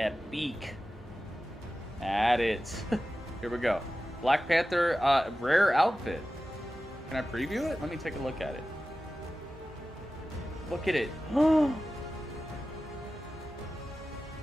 epic. At it. Here we go. Black Panther uh, rare outfit. Can I preview it? Let me take a look at it. Look at it.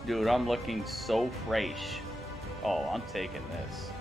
Dude, I'm looking so fresh. Oh, I'm taking this.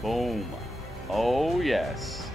Boom. Oh, yes.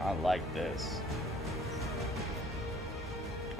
I like this.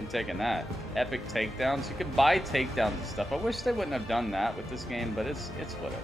I'm taking that. Epic takedowns. You can buy takedowns and stuff. I wish they wouldn't have done that with this game, but it's it's whatever.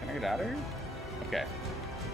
Can I get out of here? Okay.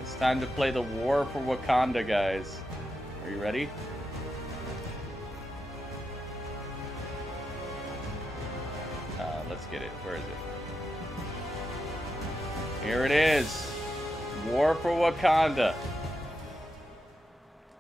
It's time to play the War for Wakanda, guys. Are you ready? Uh, let's get it. Where is it? Here it is. War for Wakanda.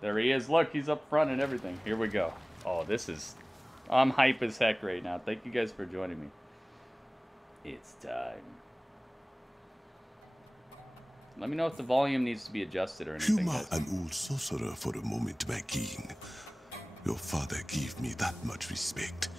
There he is. Look, he's up front and everything. Here we go. Oh, this is... I'm hype as heck right now. Thank you guys for joining me. It's time. Let me know if the volume needs to be adjusted or anything. Humor an old sorcerer for a moment, my king. Your father gave me that much respect,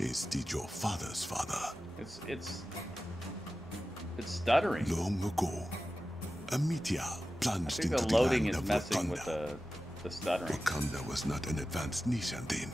as did your father's father. It's it's it's stuttering. Long ago, a meteor I plunged think into the loading land is messing with the the stuttering. Wakanda was not an advanced nation then.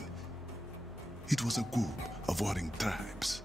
It was a group of warring tribes.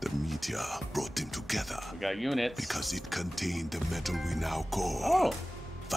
The meteor brought them together We got units. because it contained the metal we now call Oh,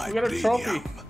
we got a trophy. vibranium.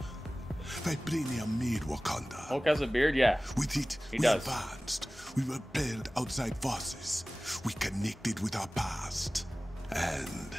Vibranium made Wakanda. Hulk has a beard. Yeah. With it, He we does. advanced. We repelled outside forces. We connected with our past and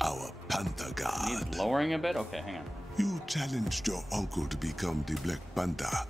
our Panther God. Needs lowering a bit. Okay, hang on. You challenged your uncle to become the Black Panther,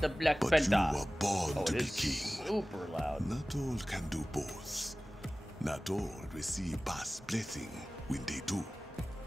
The Black but Panther. you were born Oh, to be king. super loud. Not all can do both. Not all receive past blessing when they do.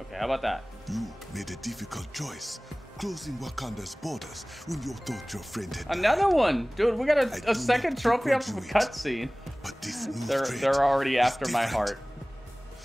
Okay, how about that? You made a difficult choice, closing Wakanda's borders when you thought your friend had Another one, dude. We got a, a second trophy off of a begrudge you it. cutscene. But this new they're, they're already after my heart.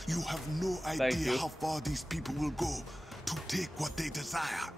You have no idea how far these people will go to take what they desire.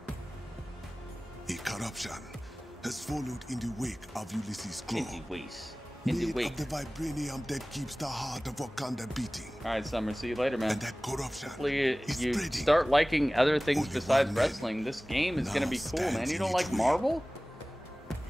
A corruption has followed in the wake of Ulysses Klaue, In the waste. In the wake. of the vibranium that keeps the heart of Wakanda beating. All right, Summer. See you later, man. And that corruption Hopefully you spreading. start liking other things Only besides wrestling. This game is gonna be cool, man. You don't like way. Marvel?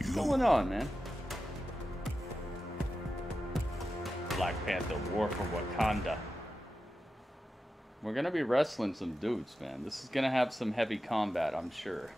You What's going on, man? Black Panther War for Wakanda. We're gonna be wrestling some dudes, man. This is gonna have some heavy combat, I'm sure.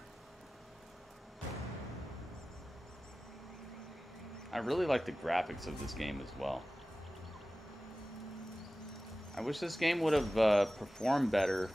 I really like the graphics of this game as well. I wish this game would have uh, performed better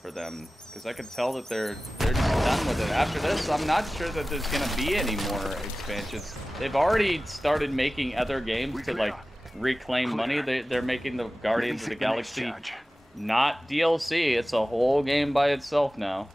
for them because I could tell that they're they're done with it. After this, I'm not sure that there's gonna be any more expansions. They've already started making other games to like reclaim money. They they're making the Guardians of the Galaxy not DLC. It's a whole game by itself now,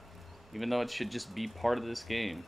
even though it should just be part of this game.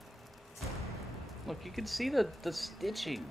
Look, you can see the the stitching.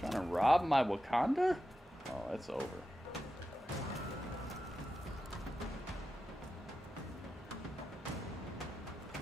Trying to rob my Wakanda? Oh, it's over.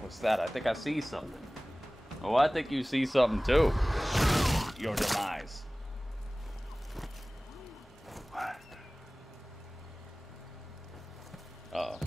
What's that? I think I see something. Oh, I think you see something too. Your demise. Oh.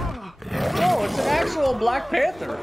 Oh, it's an actual Black Panther.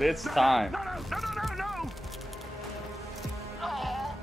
Dude, it's time. No, no, no, oh.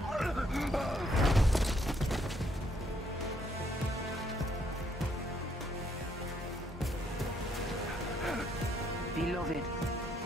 Beloved,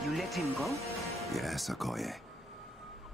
you let him go? Yes, Okoye.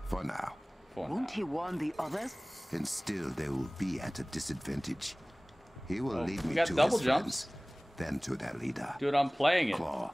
For now. For Won't now. he warn the others? And still they will be at a disadvantage. He will Oh, lead me got to double his jumps. friends. Then to their leader. Dude, I'm playing it. Klaue.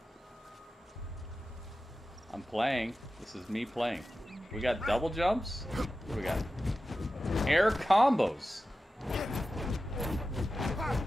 I'm playing. This is me playing. We got double jumps. We got? Air combos.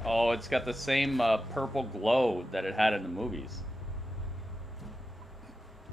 Oh, it's got the same uh, purple glow that it had in the movies.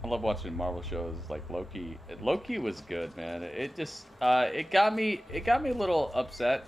I love watching Marvel shows like Loki. Loki was good, man. It just uh, it got me it got me a little upset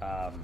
um,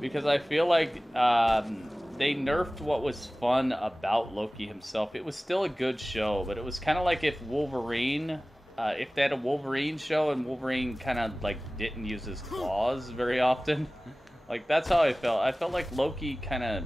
because I feel like um, they nerfed what was fun about Loki himself. It was still a good show, but it was kind of like if Wolverine, uh, if they had a Wolverine show and Wolverine kind of like didn't use his claws very often. like that's how I felt. I felt like Loki kind of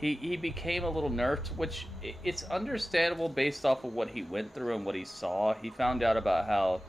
he he became a little nerfed, which it's understandable based off of what he went through and what he saw. He found out about how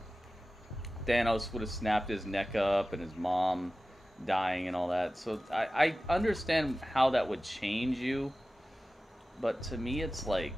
Thanos would have snapped his neck up and his mom dying and all that. So I, I understand how that would change you, but to me it's like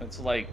it's like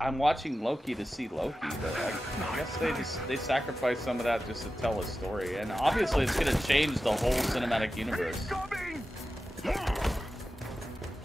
I'm watching Loki to see Loki, but I, I guess they just they sacrificed some of that just to tell a story, and obviously it's gonna change the whole cinematic universe.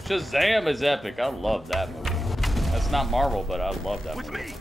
Shazam is epic. I love that movie. That's not Marvel, but I love that movie.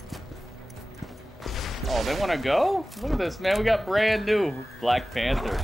Oh, they want to go? Look at this, man. We got brand new Black Panther.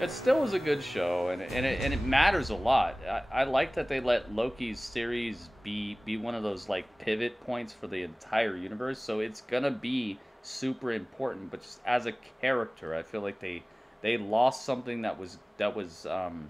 It still was a good show, and, and, it, and it matters a lot. I, I like that they let Loki's series be be one of those like pivot points for the entire universe. So it's gonna be super important. But just as a character, I feel like they they lost something that was that was um,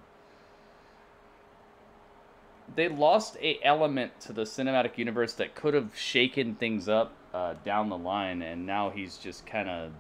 they lost a element to the cinematic universe that could have shaken things up uh, down the line, and now he's just kind of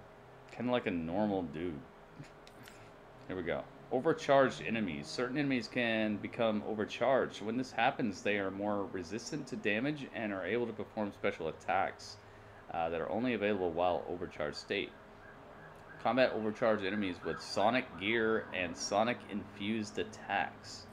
kind of like a normal dude. Here we go. Overcharged enemies. Certain enemies can become overcharged. When this happens, they are more resistant to damage and are able to perform special attacks uh, that are only available while overcharged state. Combat overcharged enemies with sonic gear and sonic infused attacks.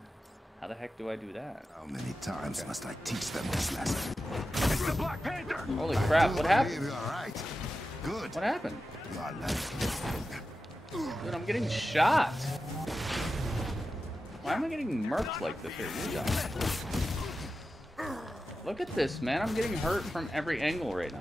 How the heck do I do that? How many times okay. must I teach them this lesson? It's the Black Panther! Holy crap, what happened? You're. Good. What happened? You are. Dude, I'm getting shot. Why am I getting murked like this here? Look at this, man. I'm getting hurt from every angle right now.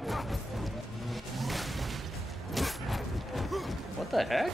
What the heck?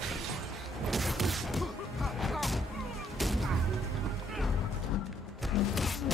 Oh,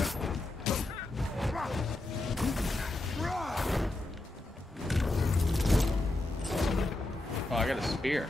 I got a spear.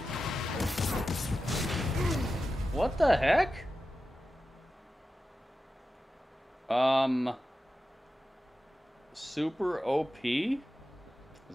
What the heck? Um... Super OP? Is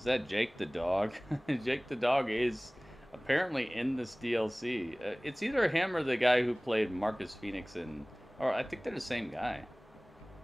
that Jake the dog? Jake the dog is apparently in this DLC. Uh, it's either him or the guy who played Marcus Phoenix in... Or I think they're the same guy.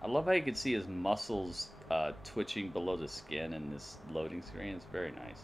I love how you can see his muscles uh, twitching below the skin in this loading screen. It's very nice.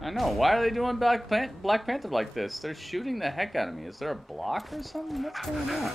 I know. Why are they doing Black, Pan Black Panther like this? They're shooting the heck out of me. Is there a block or something? What's going on?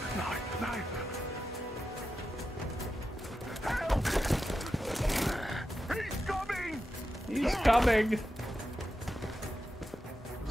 He's coming! He's coming!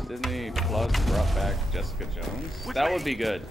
Disney Plus brought back Jessica Jones. That would be good.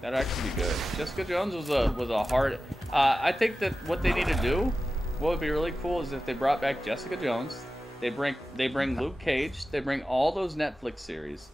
That'd actually be good. Jessica Jones was a was a hard. Uh, I think that what they need to do, what would be really cool, is if they brought back Jessica Jones, they bring they bring Luke Cage. They bring all those Netflix series.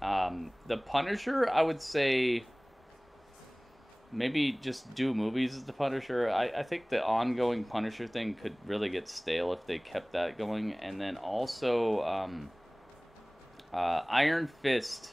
Um, the Punisher, I would say. Maybe just do movies as the Punisher. I, I think the ongoing Punisher thing could really get stale if they kept that going. And then also um, uh, Iron Fist.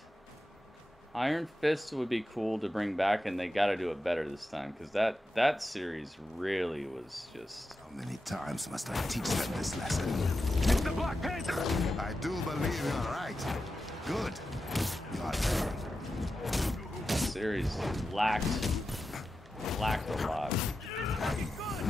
Iron Fist would be cool to bring back, and they got to do it better this time because that that series really was just. How many times must I teach them this lesson? It's the Black Panther! I do believe you're right. Good. Series lacked lacked a lot.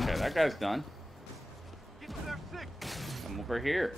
Okay, that guy's done. Come over here.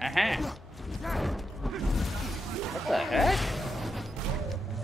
Aha! What the heck?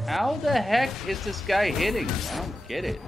How the heck is this guy hitting? I don't get it.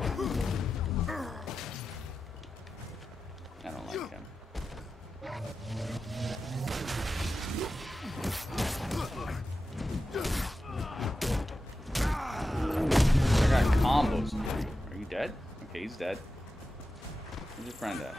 I don't like him. I got combos. Are you dead? Okay, he's dead. Where's your friend at?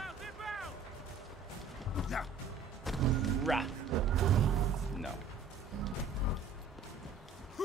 Rah.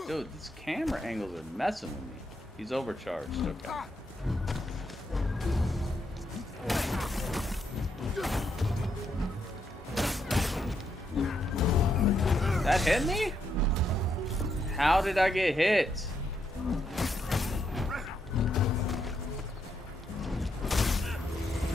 Dude, these camera angles are messing with me. He's overcharged. Okay. That hit me? How did I get hit?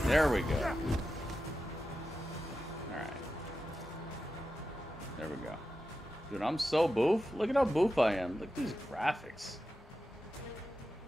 There we go. Alright. There we go. Dude, I'm so boof. Look at how boof I am. Look at these graphics.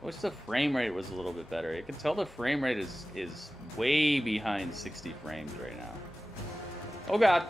I wish the frame rate was a little bit better. You can tell the frame rate is, is way behind 60 frames right now. Oh god.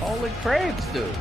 Holy crepes, dude.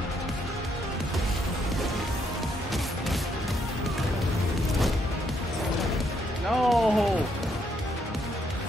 No!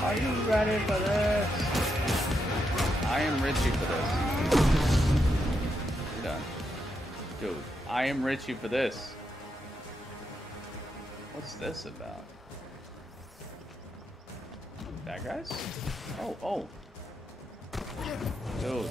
Are you ready for this? I am Richie for this. You're done. Dude, I am Richie for this. What's this about? Bad guys? Oh, oh. Dude.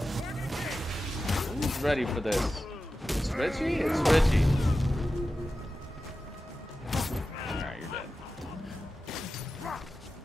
Who's ready for this? It's Richie? It's Richie.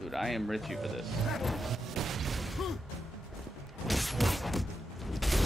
Dude, I am Richie for this.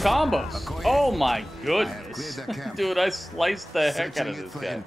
Combos! Oh my goodness! cleared the camp. Dude, I sliced the heck out of this for guy.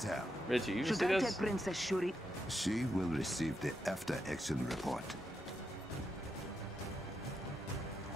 Richie, you see this? Princess Shuri? She will receive the after-action report.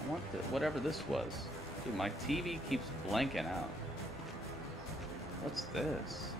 I want the, whatever this was. Dude, my TV keeps blanking out. What's this?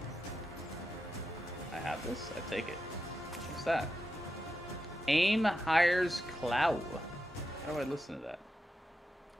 I have this? I take it. What's that? AIM hires Klaue. How do I listen to that?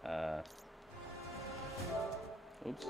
Uh. Oops.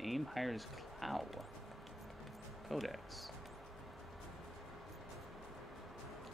AIM hires Klaue. Codex.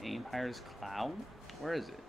AIM hires Klaue? Where is it?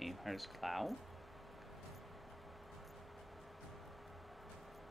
AIM hires Klaue?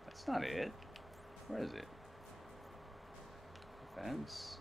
That's not it. Where is it? Defense?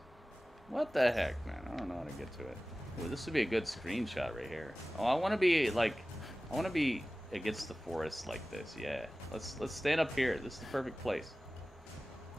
What the heck, man? I don't know how to get to it. Ooh, this would be a good screenshot right here. Oh, I want to be like, I want to be against the forest like this. Yeah. Let's let's stand up here. This is the perfect place.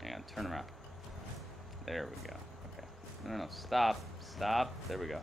And turn around. There we go. Okay. No, no, no. Stop. Stop. There we go.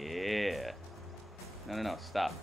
Yeah. No, no, no. Stop.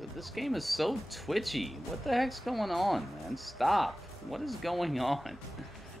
Dude, this game is so twitchy. What the heck's going on, man? Stop. What is going on?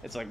It's like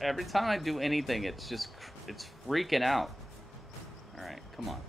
every time I do anything, it's just it's freaking out. All right, come on.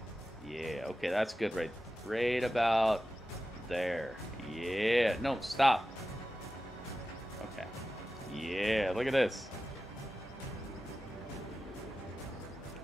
Yeah, okay, that's good right right about there. Yeah. No, stop. Okay. Yeah, look at this.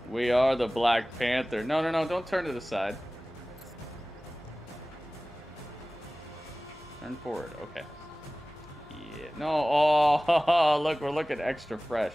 We are the Black Panther. No, no, no, don't turn to the side. Turn forward. Okay. Yeah. No. Oh, look, we're looking extra fresh.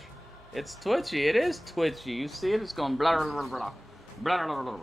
It's twitchy. It is twitchy. You see it? It's going blah blah blah blah blah blah blah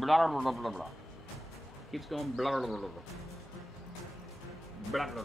blah blah blah blah blah. Keeps going blah blah blah blah blah blah. blah.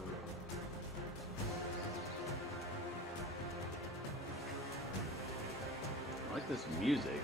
I like this music.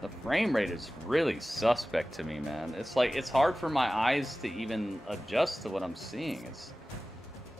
The frame rate is really suspect to me, man. It's like it's hard for my eyes to even adjust to what I'm seeing. It's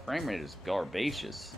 frame rate is garbaceous.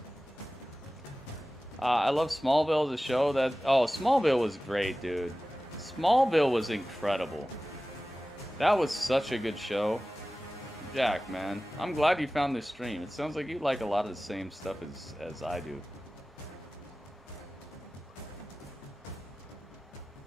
Uh, I love Smallville, the show that. Oh, Smallville was great, dude. Smallville was incredible. That was such a good show. Jack, man, I'm glad you found this stream. It sounds like you like a lot of the same stuff as as I do.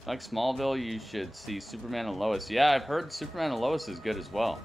Like Smallville, you should see Superman and Lois. Yeah, I've heard Superman and Lois is good as well.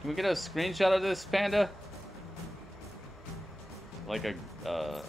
Can we get a screenshot of this, Panda? Like a, uh,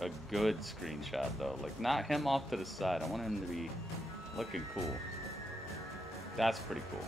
a, a good screenshot, though. Like, not him off to the side. I want him to be looking cool. That's pretty cool.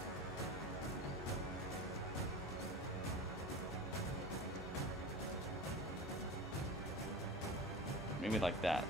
Maybe like that.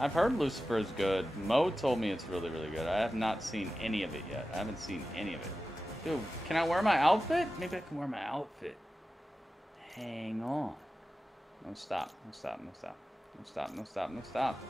I've heard Lucifer is good. Mo told me it's really, really good. I have not seen any of it yet. I haven't seen any of it. Dude, can I wear my outfit? Maybe I can wear my outfit. Hang on. No stop. No stop. No stop. No stop. No stop. No stop.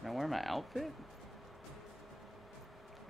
Can I wear my outfit?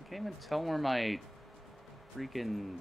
I can't even tell where my freaking...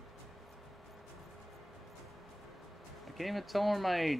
I can't even tell where my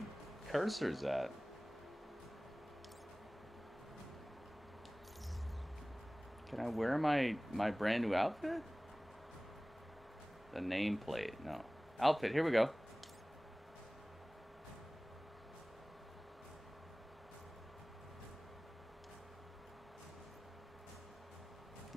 cursor's at. Can I wear my, my brand new outfit? The nameplate, no. Outfit, here we go.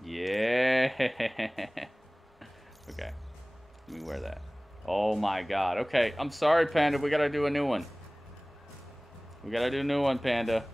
Yeah. okay. Let me wear that. Oh my god. Okay, I'm sorry, Panda. We gotta do a new one. We gotta do a new one, Panda.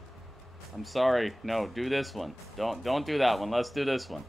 I'm sorry. No, do this one. Don't don't do that one. Let's do this one.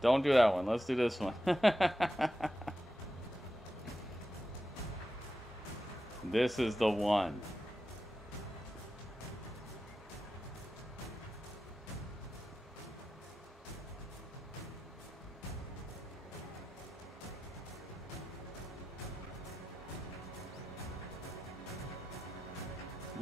Don't do that one. Let's do this one. this is the one.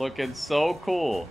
Looking so cool.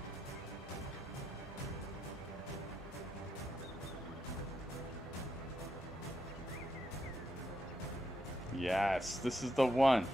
Yes, this is the one.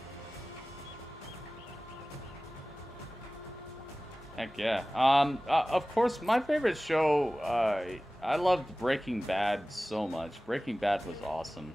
Heck yeah. Um, uh, of course, my favorite show, uh, I loved Breaking Bad so much. Breaking Bad was awesome.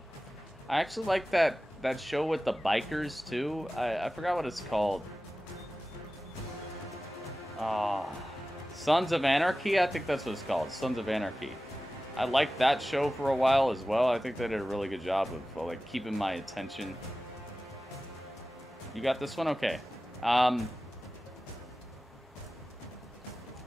I actually like that, that show with the bikers, too. I, I forgot what it's called. Uh, Sons of Anarchy? I think that's what it's called. Sons of Anarchy. I liked that show for a while as well. I think they did a really good job of like keeping my attention. You got this one? Okay. Um,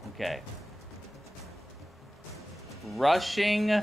okay. Rushing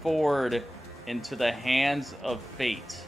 forward into the hands of fate.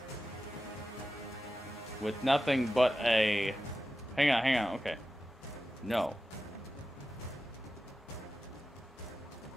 With nothing but a... Hang on, hang on, okay. No.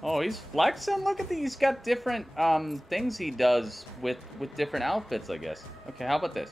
Oh, he's flexing. Look at these. He's got different um, things he does with with different outfits, I guess. Okay, how about this?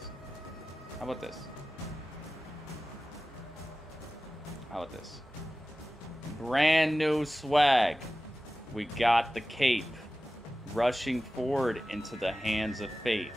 How about this? How about this? Brand new swag. We got the cape. Rushing forward into the hands of fate.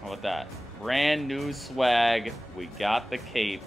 How about that? Brand new swag. We got the cape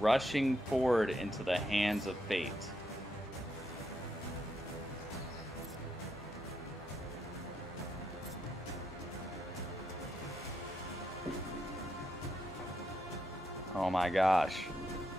rushing forward into the hands of fate. Oh my gosh.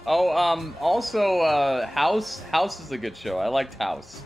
Oh, um, also, uh, House. House is a good show. I liked House.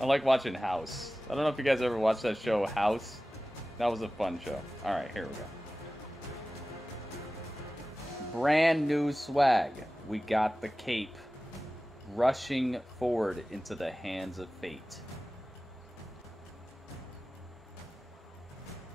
I like watching House. I don't know if you guys ever watched that show, House. That was a fun show. Alright, here we go brand new swag. We got the cape rushing forward into the hands of fate.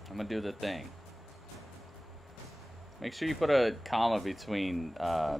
I'm gonna do the thing. Make sure you put a comma between uh,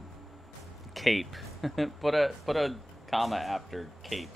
cape. put a put a comma after cape.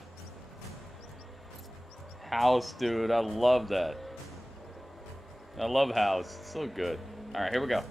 House, dude, I love that. I love House. It's so good. All right, here we go.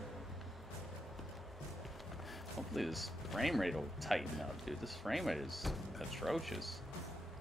Hopefully this frame rate will tighten up, dude. This frame rate is atrocious.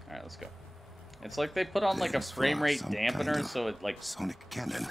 Alright, let's go. It's like they put on like a frame rate dampener so it like... Sonic cannon.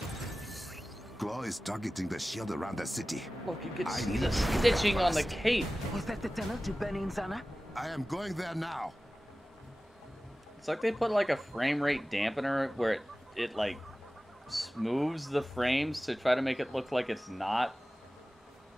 Klaue is targeting the shield around the city. Look, you can I see the stitching on the cape. Was that the tunnel to Birnin Zana? I am going there now. It's like they put like a frame rate dampener where it, it like smooths the frames to try to make it look like it's not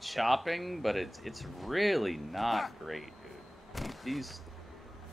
chopping, but it's it's really not great, dude. These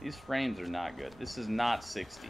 these frames are not good. This is not 60.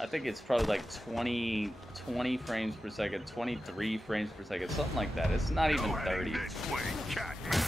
I think it's probably like 20, 20 frames per second, 23 frames per second, something like that. It's not even 30. This way, Catman.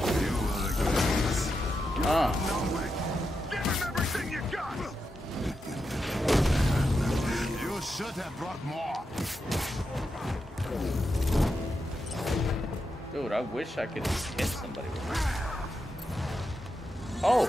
You are the greatest. Uh, Give him everything you got. You should have brought more. Dude, I wish I could hit somebody with this. Oh,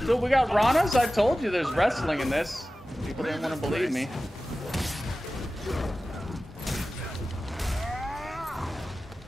dude, we got Ranas? I told you there's wrestling in this. People didn't want to believe me.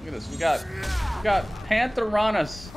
Look at this. We got we got Panther Ranas.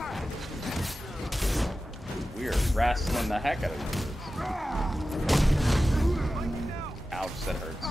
We are wrestling the heck out of these. Ouch, that hurts.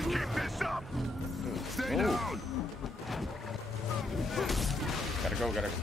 Can't keep this up. Stay down. Gotta go, gotta go.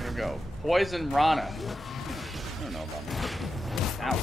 There we go. Poison Rana. I don't know about me. Ouch.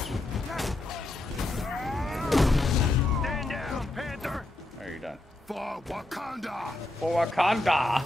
Stand down, Panther. There, you're done. For Wakanda. For Wakanda!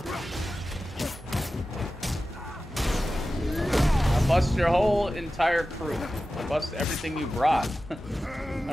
Bust your whole entire crew. I bust everything you brought. I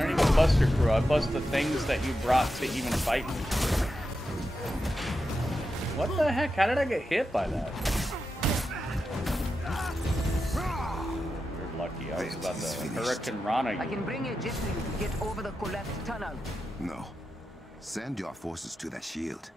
don't even bust your crew. I bust the things that you brought to even fight me. What the heck? How did I get hit by that? You're lucky. I was about It's to. Hurricane Rana I can bring a jetwing to get over the collapsed tunnel. No. Send your forces to the shield.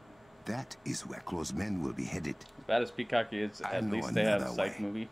That is where Klaue's men will be headed. As bad as Peacock is, at least they have a Psych way. movie.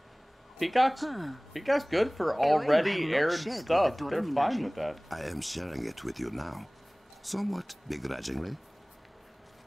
Peacock's Peacock's good for already aired stuff. the They're fine machine. with that. I am sharing it with you now. Somewhat begrudgingly.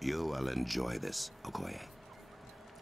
You will enjoy this, Okoye.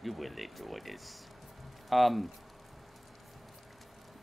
You will enjoy this. Um,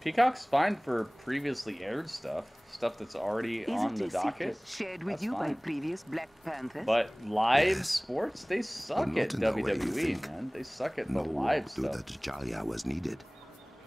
Peacock's fine for previously aired stuff, stuff that's already Is on the docket. secret shared with That's you by previous Black Panthers? But live Yes. sports, they suck not at in the way you WWE, think. man. They suck at No the war live through stuff. the Jalia was needed.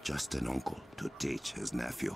Just an uncle to teach his nephew.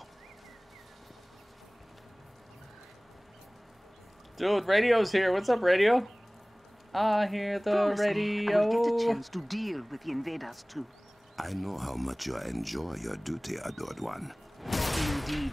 Dude, radio's here. What's up, radio? I hear the Promise me I will get a chance to deal with the invaders too. I know how much you enjoy your duty, adored one. Indeed.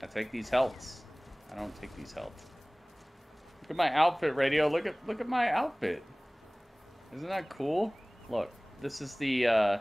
I take these healths. I don't take these healths. Look at my outfit, radio. Look at look at my outfit. Isn't that cool? Look, this is the uh,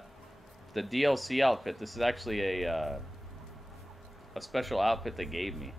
the DLC outfit. This is actually a uh, a special outfit they gave me.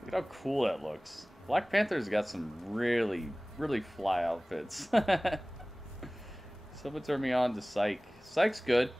Look at how cool that looks. Black Panther's got some really really fly outfits. Someone turned me on to Psych. Psych's good.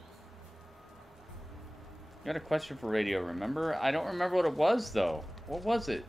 You got a question for radio, remember? I don't remember what it was, though. What was it?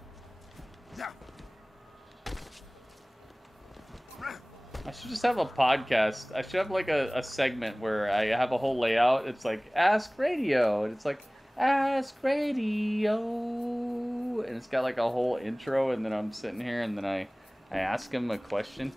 I should just have a podcast. I should have, like, a, a segment where I have a whole layout. It's like, Ask Radio. And it's like, Ask Radio. And it's got, like, a whole intro. And then I'm sitting here and then I, I ask him a question.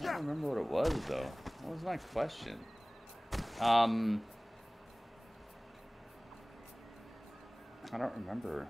I don't remember what it was, though. What was my question? Um, I don't remember.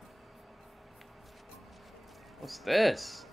What's this?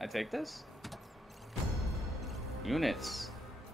I take this? Units.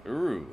Ooh.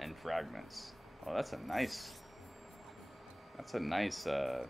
And fragments. Oh, that's a nice... That's a nice, uh,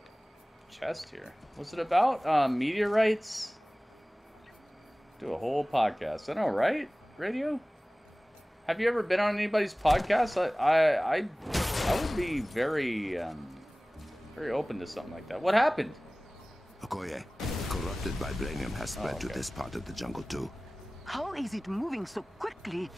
chest here. What's it about? Uh, meteorites? Do a whole podcast. I know, right? Radio? Have you ever been on anybody's podcast? I I I, I would be very um, very open to something like that. What happened? Okoye, corrupted vibranium has spread Oh, to this part of the jungle too. How is it moving so quickly?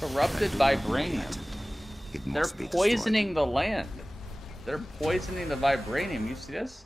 Corrupted vibranium. It They're must be destroyed. poisoning the land. They're poisoning the vibranium. You see this?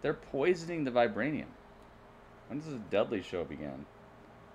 They're poisoning the vibranium. When does the Dudley show begin?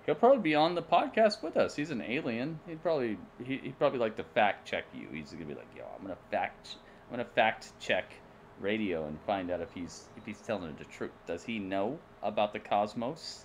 He'll probably be on the podcast with us. He's an alien. He'd probably he, he'd probably like to fact check you. He's gonna be like, yo, I'm gonna fact I'm gonna fact check radio and find out if he's if he's telling the truth. Does he know about the cosmos.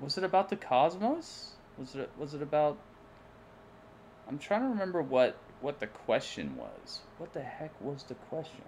Was it about the cosmos? Was it was it about I'm trying to remember what what the question was. What the heck was the question?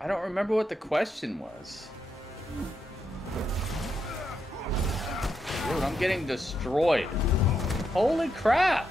I don't remember what the question was. Dude, I'm getting destroyed. Holy crap!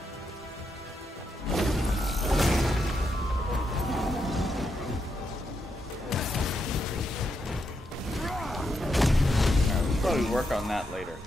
Probably work on that later.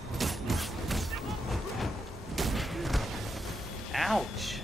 Ouch!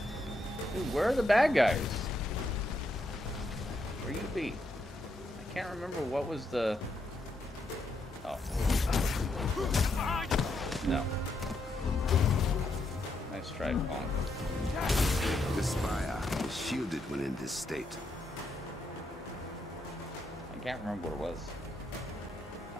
Dude, where are the bad guys? Where you be? I can't remember what was the... Oh. No. Nice try, Pong. The spire is shielded when in this state. I can't remember what it was.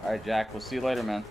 Alright, Jack, we'll see you later, man.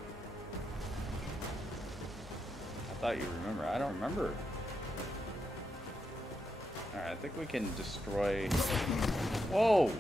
I thought you remember. I don't remember. Alright, I think we can destroy... Whoa!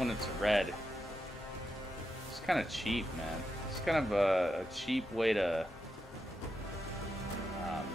When it's red. It's kind of cheap, man. It's kind of a, a cheap way to um,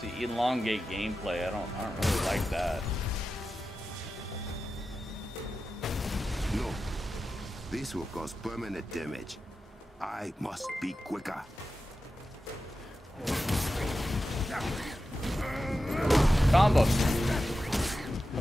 to elongate gameplay. I don't, I don't really like that. No. This will cause permanent damage. I must be quicker. Combo.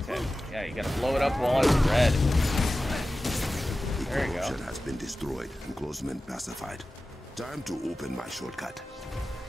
Okay, yeah, you gotta blow it up while it's red. The There you go. has been destroyed and Klaue's men pacified. Time to open my shortcut.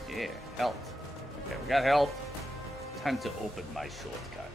Yeah, health. Okay, we got health. Time to open my shortcut.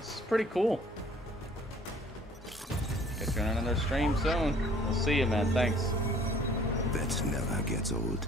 This is pretty cool. Get you on another stream soon. We'll see you, man. Thanks. That never gets old.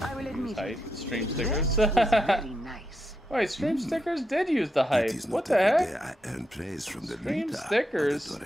I will admit Tight it. stream stickers. was very nice. Wait, stream hmm. stickers did use the hype. It is What not the heck? I earn praise from the Stream stickers? the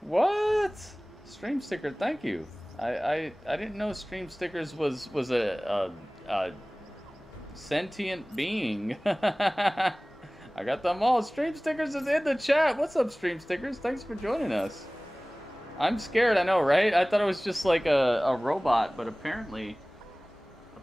What? Stream sticker, thank you. I I, I didn't know stream stickers was was a, a, a sentient being. I got them all. Stream stickers is in the chat. What's up, stream stickers? Thanks for joining us. I'm scared. I know, right? I thought it was just like a, a robot, but apparently,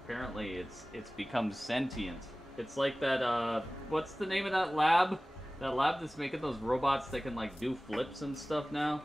apparently it's it's become sentient. It's like that. Uh, what's the name of that lab? That lab that's making those robots that can like do flips and stuff now.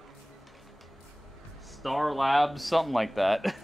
Star Labs, something like that.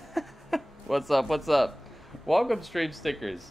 what's up? What's up? Welcome, stream stickers.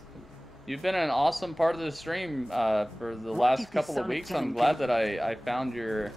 You've been an awesome part of the stream uh, for the What last couple of weeks. I'm glad that I, I found your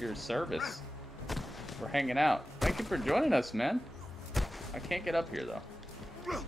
your service. We're hanging out. Thank you for joining us, man. I can't get up here though.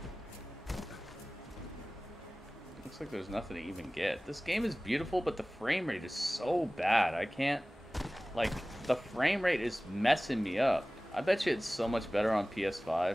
Looks like there's nothing to even get. This game is beautiful, but the frame rate is so bad. I can't like the frame rate is messing me up. I bet you it's so much better on PS5.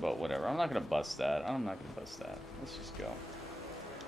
But whatever, I'm not gonna bust that. I'm not gonna bust that. Let's just go.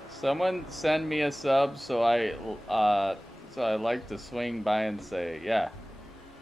Someone send me a sub so I uh so I like to swing by and say, yeah.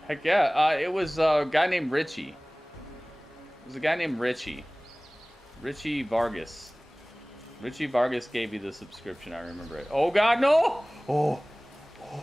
Heck yeah. Uh it was a guy named Richie. It was a guy named Richie. Richie Vargas. Richie Vargas gave you the subscription, I remember it. Oh god, no! Oh.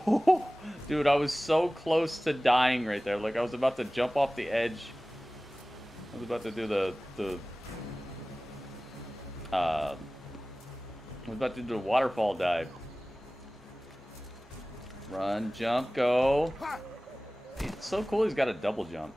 oh, Dude, I was so close to dying right there. Like I was about to jump off the edge. I was about to do the the uh, I was about to do the waterfall dive. Run, jump, go. It's so cool he's got a double jump.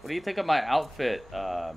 What do you think of my outfit, um,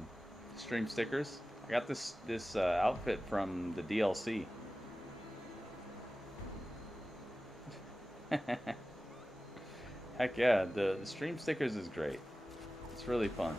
stream stickers? I got this this uh, outfit from the DLC. Heck yeah, the, the stream stickers is great. It's really fun.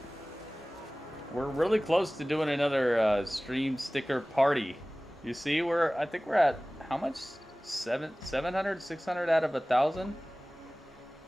We're really close to doing another uh, stream sticker party. You see, we're I think we're at how much? Seven, 700, 600 out of a thousand.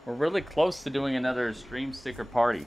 We're really close to doing another stream sticker party.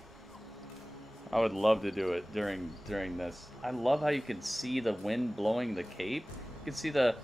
I would love to do it during during this. I love how you can see the wind blowing the cape. You can see the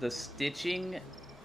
the stitching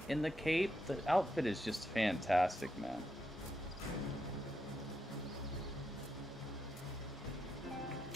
in the cape. The outfit is just fantastic, man.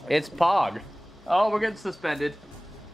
It's Pog. Oh, we're getting suspended.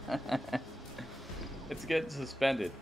it's getting suspended.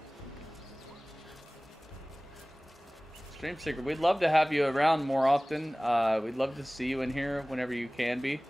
Stream Seeker, we'd love to have you around more often. Uh, we'd love to see you in here whenever you can be.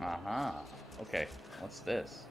Uh-huh. Okay, what's this?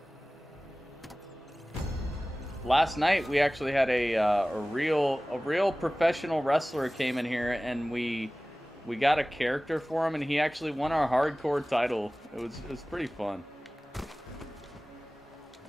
Last night we actually had a uh, a real a real professional wrestler came in here and we we got a character for him and he actually won our hardcore title. It was it was pretty fun.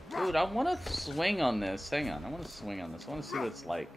Dude, I want to swing on this. Hang on, I want to swing on this. I want to see what it's like.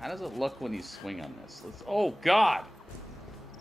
How does it look when you swing on this? Let's. Oh God,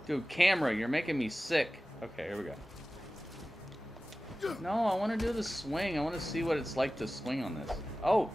dude, camera, you're making me sick. Okay, here we go. No, I want to do the swing. I want to see what it's like to swing on this. Oh,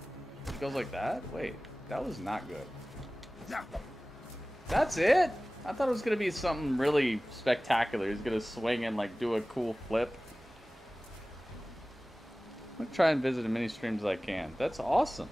it goes like that? Wait, that was not good. That's it? I thought it was going to be something really spectacular. He's going to swing and like do a cool flip. I'm going to try and visit as many streams as I can. That's awesome.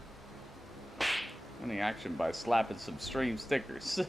Any action by slapping some stream stickers.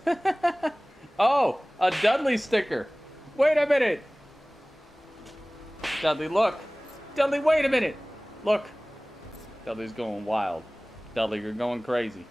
oh, a Dudley sticker. Wait a minute. Dudley, look. Dudley, wait a minute. Look. Dudley's going wild. Dudley, you're going crazy.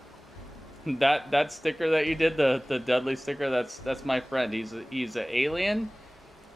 that that sticker that you did, the the Dudley sticker, that's that's my friend. He's a, he's an alien.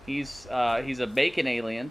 He's uh, he's a bacon alien,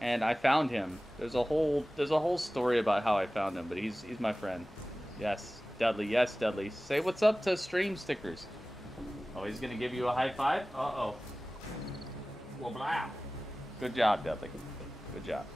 and I found him. There's a whole there's a whole story about how I found him, but he's he's my friend. Yes, Dudley. Yes, Dudley. Say what's up to stream stickers. Oh, he's gonna give you a high five. Uh oh. Well, blah. Good job, Dudley. Good job.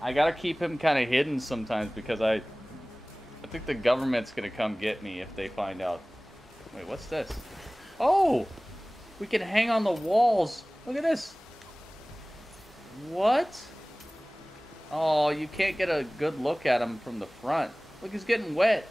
I gotta keep him kind of hidden sometimes because I, I think the government's gonna come get me if they find out. Wait, what's this? Oh, we can hang on the walls. Look at this. What? Oh, you can't get a good look at him from the front. Look, he's getting wet.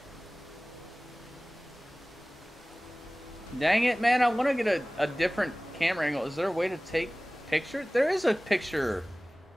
Dang it, man. I want to get a, a different camera angle. Is there a way to take picture? There is a picture.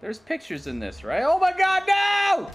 There's pictures in this, right? Oh my god, no!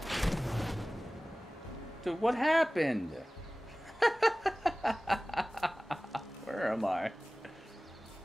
Dude, what happened? Where am I?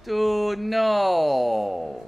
Dude, no.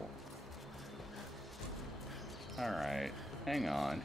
Alright, hang on.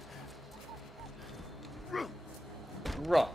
Ruh.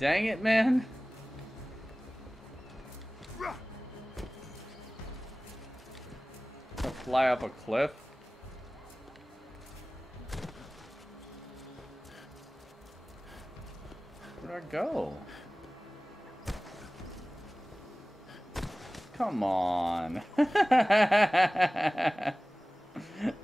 Dang it, man. I'll fly up a cliff. Where'd I go? Come on.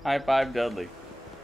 High five, Dudley.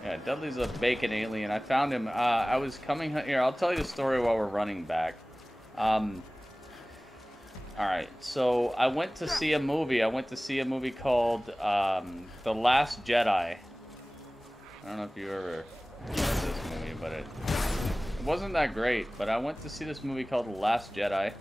Yeah, Dudley's a bacon alien. I found him. Uh, I was coming here. I'll tell you the story while we're running back. Um, all right, so I went to see a movie. I went to see a movie called um, The Last Jedi. I don't know if you ever heard this movie, but it, it wasn't that great. But I went to see this movie called The Last Jedi. It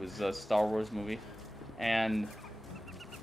was a Star Wars movie, and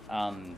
um,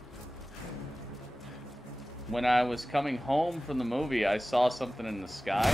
when I was coming home from the movie, I saw something in the sky,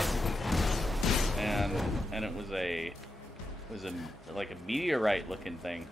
and and it was a it was a like a meteorite looking thing.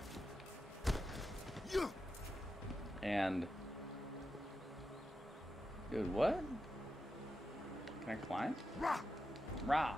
And dude, what? Can I climb? Rah. Rah!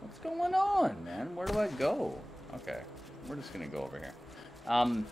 What's going on, man? Where do I go? Okay, we're just gonna go over here. Um,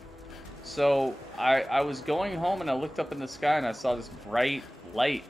so I I was going home and I looked up in the sky and I saw this bright light.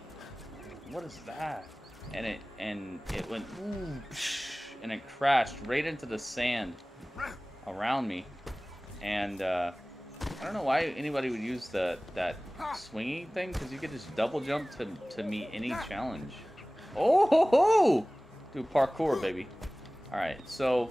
What is that? And it and it went and it crashed right into the sand around me. And uh, I don't know why anybody would use the that swinging thing because you could just double jump to to meet any challenge. Oh ho ho! Do parkour, baby. All right, so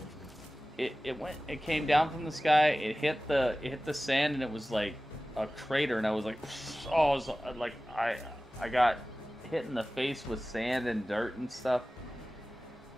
it, it went it came down from the sky it hit the it hit the sand and it was like a crater and i was like oh was uh, like i i got hit in the face with sand and dirt and stuff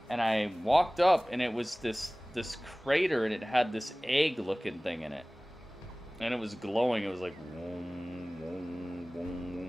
and I walked up, and it was this this crater, and it had this egg looking thing in it, and it was glowing. It was like, and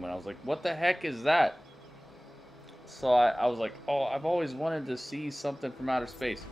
I was like, what the heck is that? So I, I was like, oh, I've always wanted to see something from outer space.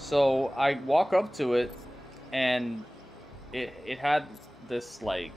So I walk up to it, and it it had this like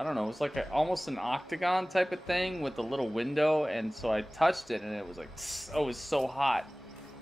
I don't know, it was like a, almost an octagon type of thing with a little window, and so I touched it, and it was like, oh, it was so hot,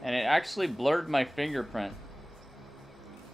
and it actually blurred my fingerprint.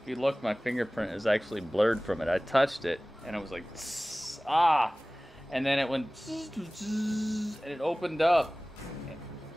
If you look, my fingerprint is actually blurred from it. I touched it, and it was like, ah, and then it went, and it opened up.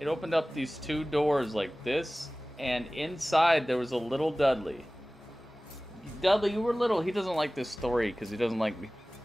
It opened up these two doors like this, and inside there was a little Dudley. Dudley, you were little. He doesn't like this story because he doesn't like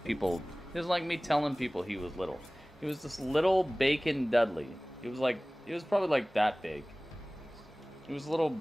people. He doesn't like me telling people he was little. He was this little bacon Dudley. He was like, he was probably like that big. He was a little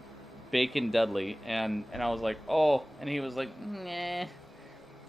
bacon Dudley, and and I was like, oh, and he was like, nah.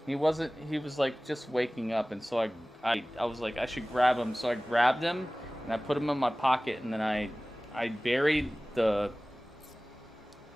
He wasn't. He was like just waking up, and so I, I, I was like, I should grab him. So I grabbed him, and I put him in my pocket, and then I, I buried the.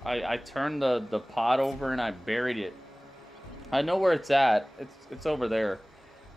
I I turned the the pot over, and I buried it I know where it's at. It's it's over there.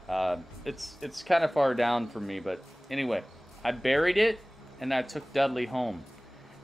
Uh, it's it's kind of far down for me, but anyway, I buried it and I took Dudley home.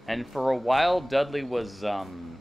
And for a while, Dudley was um,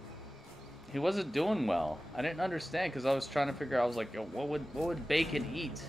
he wasn't doing well. I didn't understand because I was trying to figure. out, I was like, Yo, what would what would bacon eat?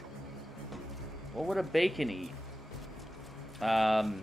What would a bacon eat? Um,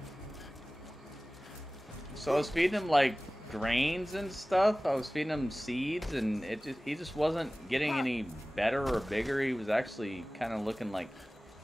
so I was feeding him like grains and stuff. I was feeding him seeds, and it just he just wasn't getting any better or bigger. He was actually kind of looking like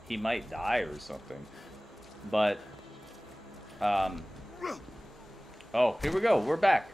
he might die or something. But, um, oh, here we go. We're back.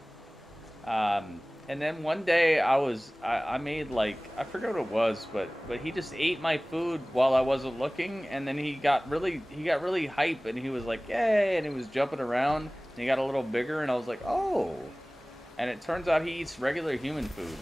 Um, and then one day I was I, I made like I forget what it was, but but he just ate my food while I wasn't looking, and then he got really he got really hype, and he was like yay, and he was jumping around he got a little bigger, and I was like, oh. And it turns out he eats regular human food.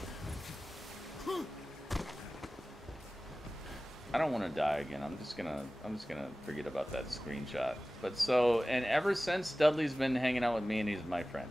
I don't want to die again. I'm just gonna I'm just gonna forget about that screenshot. But so and ever since Dudley's been hanging out with me and he's my friend.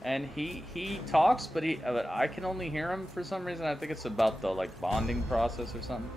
And he he talks, but he but I can only hear him for some reason. I think it's about the like bonding process or something.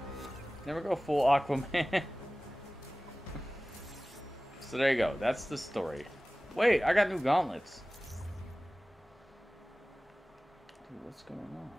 Never go full Aquaman. so there you go. That's the story. Wait, I got new gauntlets. Dude, what's going on?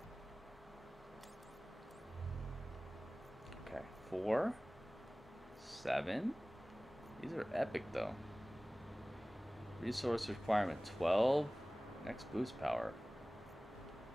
Okay, four, seven. These are epic though. Resource requirement 12. Next boost power.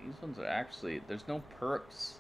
These ones are actually, there's no perks.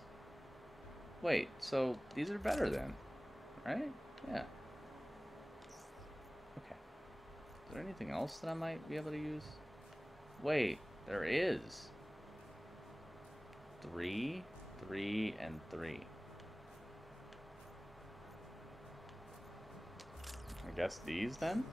Wait, so these are better then, right? Yeah. Is there anything else that I might be able to use? Wait, there is. Three, three, and three. I guess these then?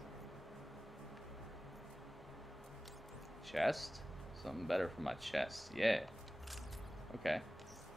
Chest? Something better for my chest. Yeah. Okay.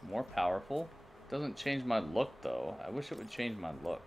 More powerful. Doesn't change my look though. I wish it would change my look.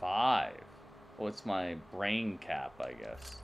Five. Oh, it's my brain cap, I guess.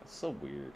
That's so weird.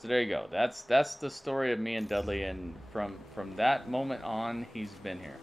So there you go. That's that's the story of me and Dudley, and from from that moment on, he's been here.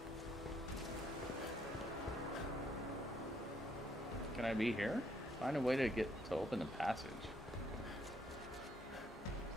Can I be here? Find a way to get to open the passage.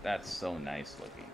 That's so nice looking.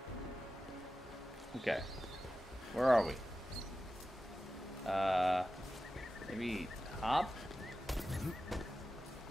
Okay. Where are we? Uh, maybe hop?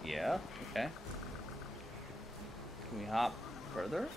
Yeah, okay. Can we hop further?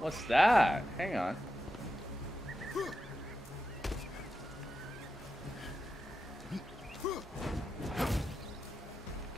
What's that? Hang on.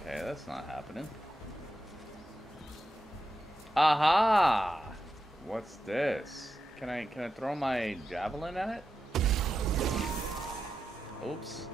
Okay, that's not happening. Aha! What's this? Can I can I throw my javelin at it? Oops.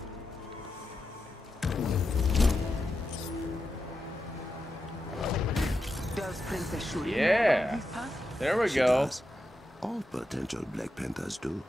Yeah. know about this path? There we She go. does. All potential Black Panthers do.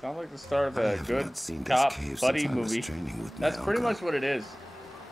Sounds like the start of a good seen cop buddy since I was movie. training with That's pretty uncle. much what it is.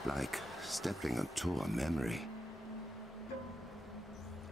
Like stepping into a memory.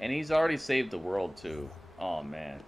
And he's already saved the world too. Oh man,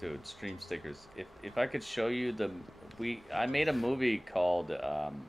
dude, stream stickers. If if I could show you the we I made a movie called um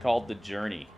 called The Journey,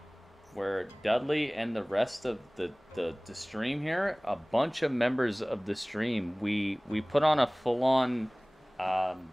where Dudley and the rest of the the, the stream here, a bunch of members of the stream, we we put on a full on um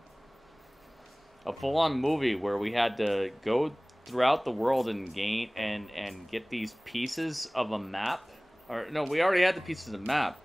a full on movie where we had to go throughout the world and gain and and get these pieces of a map. Or no we already had the pieces of map.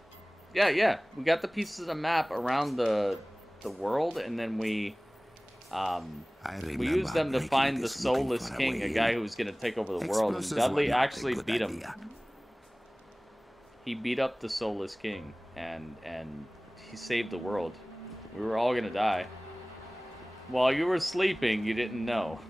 Yeah yeah we got the pieces of the map around the the world and then we um we used them to find the soulless king a guy who was going to take over the world and dudley were not a actually beat him. idea. he beat up the soulless king and and he saved the world. We were all gonna die. While you were sleeping you didn't know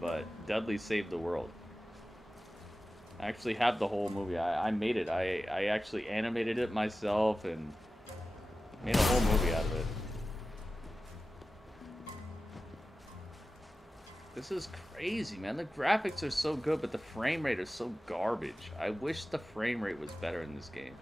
but dudley saved the world. I actually have the whole movie. I, I made it. I, I actually animated it myself and made a whole movie out of it This is crazy, man. The graphics are so good, but the frame rate is so garbage. I wish the frame rate was better in this game.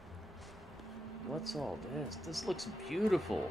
What's all this? This looks beautiful.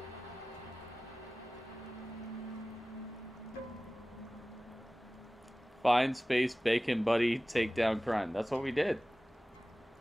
Find space, bacon buddy, take down crime. That's what we did.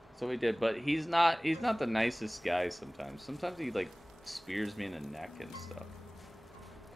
That's what we did. But he's not he's not the nicest guy sometimes. Sometimes he like spears me in the neck and stuff.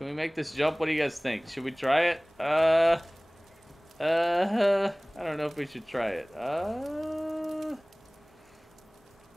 Can we make this jump? What do you guys think? Should we try it? Uh, uh, I don't know if we should try it. Uh,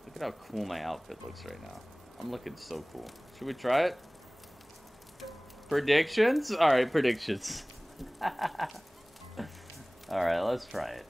look at how cool my outfit looks right now. I'm looking so cool. Should we try it? Predictions? All right, predictions. All right, let's try it.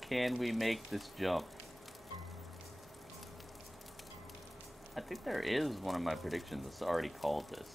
Can we make this jump? I think there is one of my predictions that's already called this.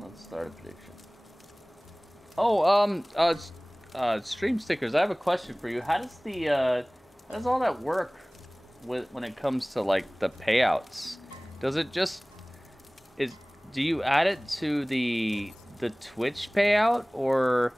Let's start a prediction. Oh, um, uh, uh, stream stickers. I have a question for you. How does the, uh, how does all that work with when it comes to like the payouts? Does it just is do you add it to the the Twitch payout or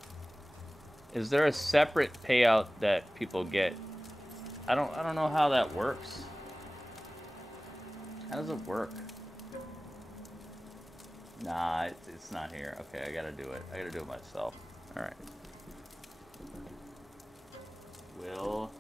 is there a separate payout that people get? I don't I don't know how that works. How does it work? Nah, it, it's not here. Okay, I gotta do it. I gotta do it myself. All right. Will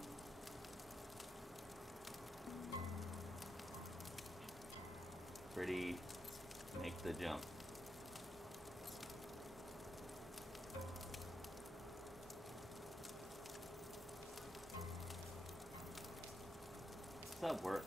pretty make the jump. That work?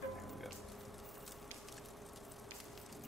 There we go.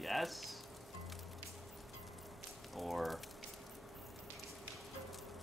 Yes. Or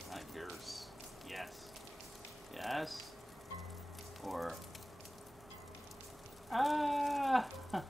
not yours. Yes. Yes. Or ah. okay,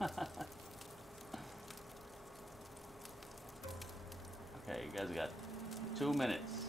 you guys got two minutes.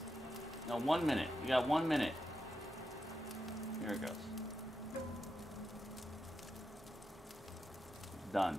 No, one minute. You got one minute. Here it goes. Done.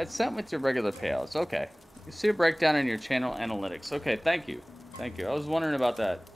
It's sent with your regular payouts. Okay. You see a breakdown in your channel analytics. Okay, thank you. Thank you. I was wondering about that.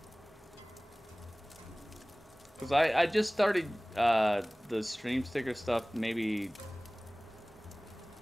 Because I, I just started uh, the stream sticker stuff maybe...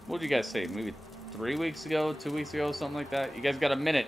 What did you guys say? Maybe three weeks ago? Two weeks ago? Something like that? You guys got a minute.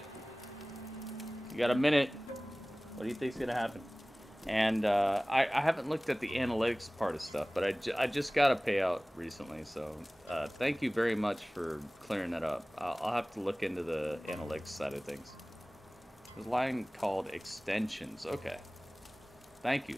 You got a minute. What do you think's going to happen? And uh, I, I haven't looked at the analytics part of stuff, but I, I just got a payout recently, so uh, thank you very much for clearing that up. I'll, I'll have to look into the analytics side of things. There's a line called extensions. Okay. Thank you.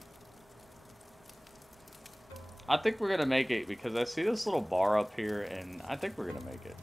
I think we're going to make it because I see this little bar up here, and I think we're going to make it.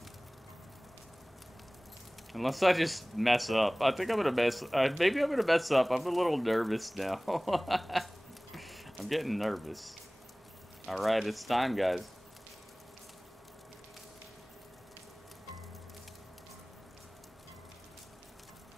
Unless I just mess up. I think I'm gonna mess. Uh, maybe I'm gonna mess up. I'm a little nervous now. I'm getting nervous. All right, it's time, guys.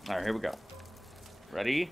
All right, here we go. Ready?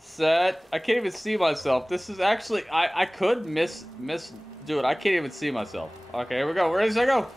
Set. I can't even see myself. This is actually. I I could miss miss. Dude, I can't even see myself. Okay, here we go. Where does I go?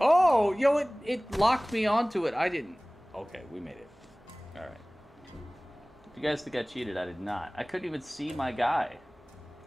Oh, yo, it it locked me onto it. I didn't. Okay, we made it. All right. If you guys think I cheated, I did not. I couldn't even see my guy.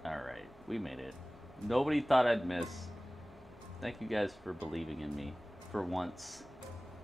All right, we made it. Nobody thought I'd miss. Thank you guys for believing in me. For once.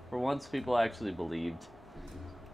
For once, people actually believed.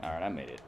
Alright, I made it.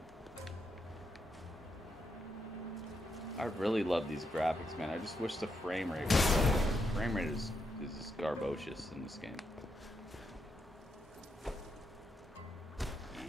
I really love these graphics, man. I just wish the frame rate was better. Frame rate is, is garbocious in this game.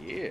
Yeah.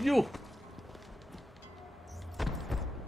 You.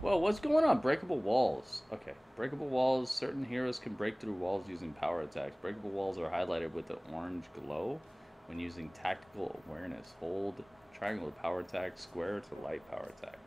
Whoa, what's going on? Breakable walls. Okay, breakable walls. Certain heroes can break through walls using power attacks. Breakable walls are highlighted with the orange glow when using tactical awareness. Hold triangle to power attack, square to light power attack.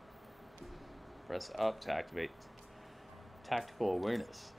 Press up to activate tactical awareness.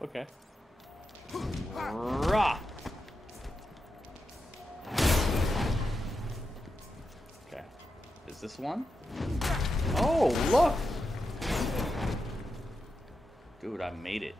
Okay. Rah! Okay. Is this one? Oh, look! Dude, I made it.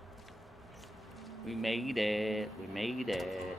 We made it. We made it.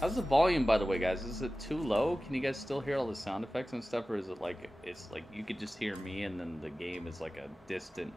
How's the volume, by the way, guys? Is it too low? Can you guys still hear all the sound effects and stuff, or is it like it's like you could just hear me, and then the game is like a distant,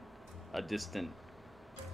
a distant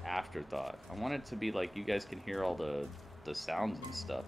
afterthought? I want it to be like you guys can hear all the the sounds and stuff.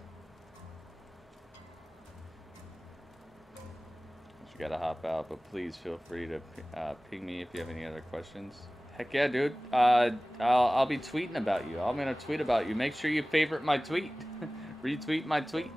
You gotta hop out, but please feel free to uh, ping me if you have any other questions. Heck yeah, dude. Uh, I'll, I'll be tweeting about you. I'm gonna tweet about you. Make sure you favorite my tweet. Retweet my tweet.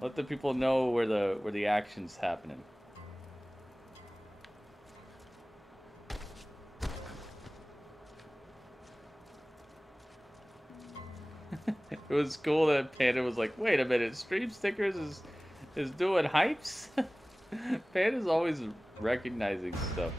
Let the people know where the where the action's happening. It was cool that Panda was like, wait a minute, Stream Stickers is is doing hypes? Panda's always recognizing stuff.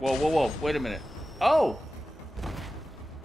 Whoa, whoa, whoa, wait a minute. Oh!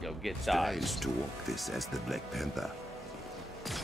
Yo, get dodged. to walk this as the Black Panther.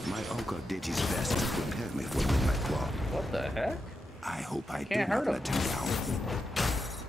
My uncle did his best to prepare me for Midnight Claw. What the heck? I hope I Can't hurt him down.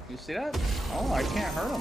You see that? Oh, I can't hurt him.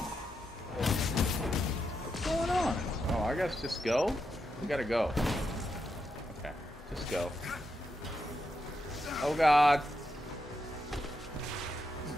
What's going on? Oh, I guess just go? We gotta go. Okay, just go. Oh god.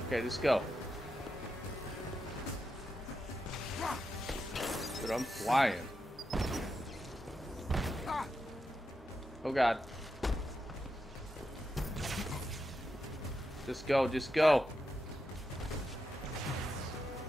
Okay, just go. Dude, I'm flying. Oh god. Just go, just go.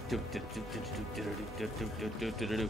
Do do do do do do do do do do do do do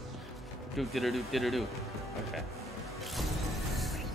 do do do do do do. Okay.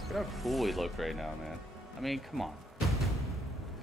Look how cool we look right now, man. I mean, come on.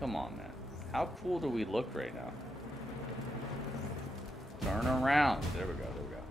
Come on, man. How cool do we look right now? Turn around. There we go. There we go.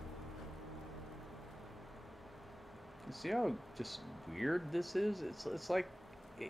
You see how just weird this is? It's it's like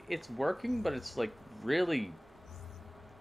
it's working, but it's like really,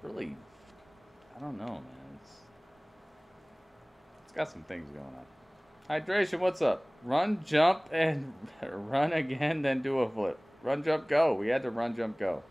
really. I don't know, man. It's it's got some things going on. Hydration, what's up? Run, jump, and run again, then do a flip. Run, jump, go. We had to run, jump, go.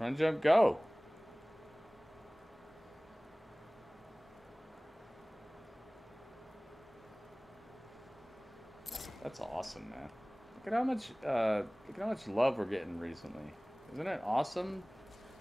Run, jump, go. That's awesome, man. Look at how much uh, look at how much love we're getting recently. Isn't it awesome?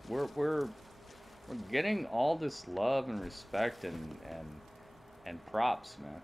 We're we're we're getting all this love and respect and and and props, man.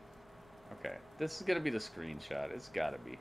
Okay, this is gonna be the screenshot. It's gotta be.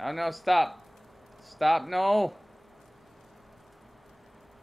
Oh no! Stop! Stop! No!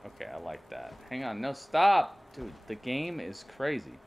Okay, I like that. Hang on, no, stop! Dude, the game is crazy.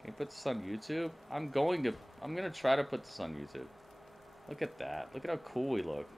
Can you put this on YouTube? I'm going to, I'm gonna try to put this on YouTube. Look at that. Look at how cool we look.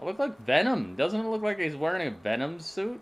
I look like Venom. Doesn't it look like he's wearing a Venom suit?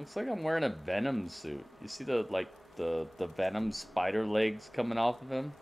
Looks like I'm wearing a Venom suit. You see the, like, the, the Venom spider legs coming off of him?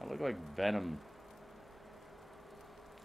I look like Venom.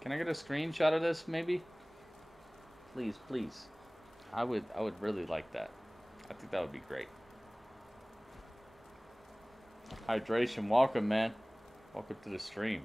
Can I get a screenshot of this, maybe? Please, please. I would, I would really like that. I think that would be great. Hydration, welcome, man. Welcome to the stream.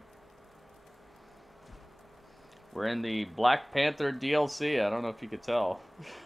We're in the Black Panther DLC. I don't know if you could tell.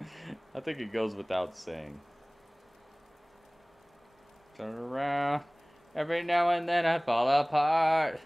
I think it goes without saying. Turn around. Every now and then I fall apart.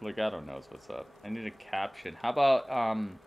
Look, I don't knows what's up. I need a caption. How about, um...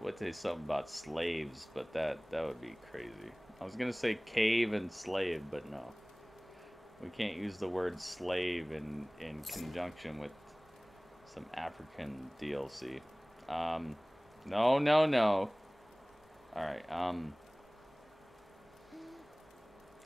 Would say something about slaves, but that that would be crazy. I was gonna say cave and slave, but no. We can't use the word slave in in conjunction with some African DLC. Um, no, no, no. All right. Um,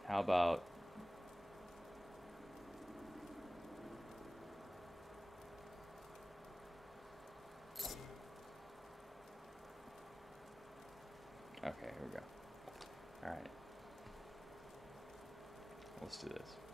how about Okay, here we go. All right. Let's do this.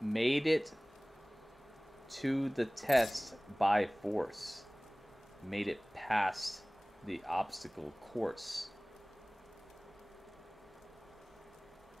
Made it to the test by force. Made it past the obstacle course.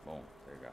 Boom, there you go.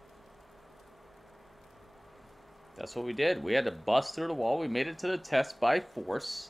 That's what we did. We had to bust through the wall. We made it to the test by force,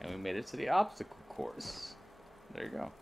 and we made it to the obstacle course. There you go.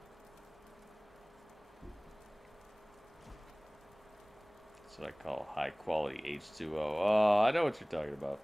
That's what I call high quality H2O. Oh, I know what you're talking about.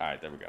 Alright, there we go.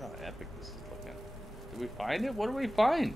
How epic this is looking. Did we find it? What did we find?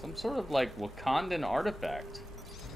Some sort of like Wakandan artifact.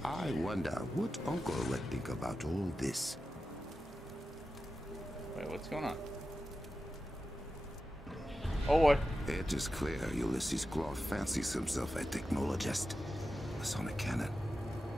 I wonder what Uncle would think about all this. Wait, what's going on? Oh, what? It is clear Ulysses Klaue fancies himself a technologist. On a sonic cannon.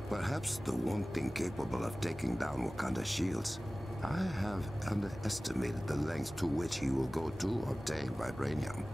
Perhaps the one thing capable of taking down Wakanda shields. I have underestimated the lengths to which he will go to obtain vibranium.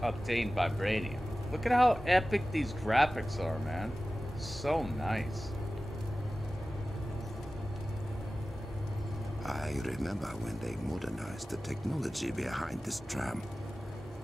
Obtain vibranium. Look at how epic these graphics are, man. So nice. I remember when they modernized the technology behind this tram.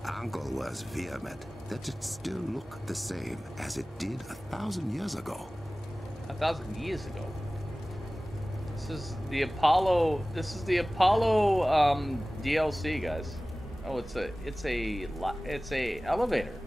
Uncle was vehement that it still looked the same as it did a thousand years ago. A thousand years ago. This is the Apollo. This is the Apollo um, DLC, guys. Oh, it's a, it's a, it's a elevator.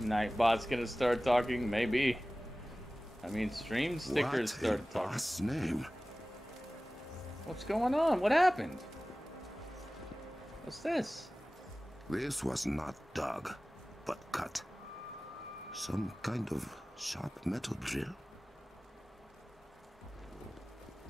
Nightbot's gonna start talking, maybe. I mean, stream stickers what started a talking. boss name. What's going on? What happened? What's this? This was not dug, but cut. Some kind of sharp metal drill.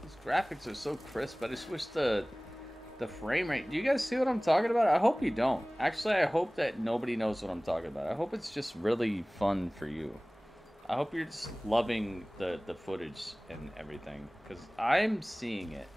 These graphics are so crisp. But I just wish the the frame rate. Do you guys see what I'm talking about? I hope you don't. Actually, I hope that nobody knows what I'm talking about. I hope it's just really fun for you. I hope you're just loving the the footage and everything because I'm seeing it,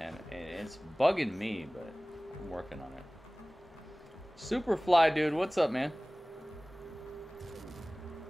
and, it's bugging me, but I'm working on it. Superfly, dude, what's up, man?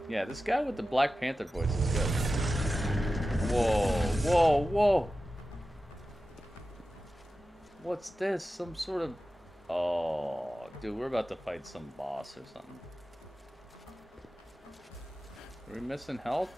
Yeah, this guy with the Black Panther voice is good. Whoa, whoa, whoa. What's this? Some sort of... Oh, dude, we're about to fight some boss or something. Are we missing health?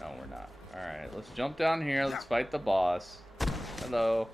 No, we're not. Alright, let's jump down here. Let's fight the boss. Hello.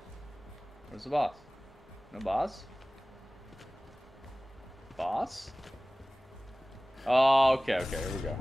Where's the boss? No boss? Boss? Oh, okay, okay, here we go.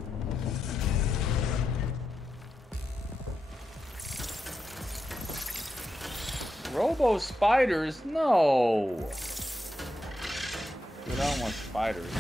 Robo spiders? No. Dude, I don't want spiders.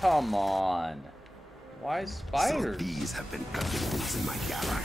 Come on. Why So spiders? these have been cutting holes in my gala.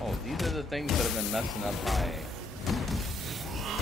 Oh, these are the things that have been messing up my...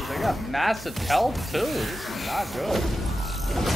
They got massive health, too. This is not good.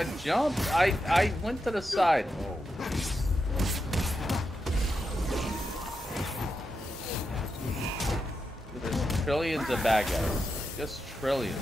I jumped. I I went to the side. Oh. There's trillions of bad guys. Just trillions.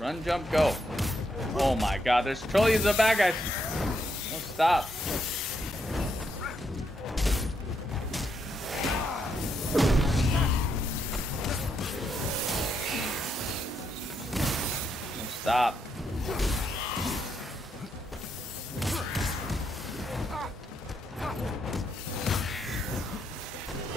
Run, jump, go. Oh my god, there's trillions of bad guys. Don't stop.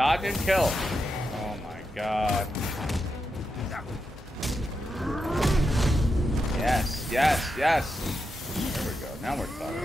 Dodge and kill. Oh my god. Yes, yes, yes. There we go. Now we're talking.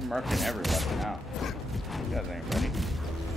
We're murking everybody now. You guys ain't ready.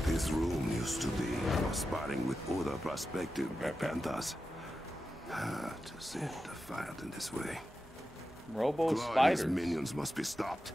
This room used to be for sparring with other prospective Panthers. Ah, to see it defiant in this way. Robo Claw and spiders. minions must be stopped.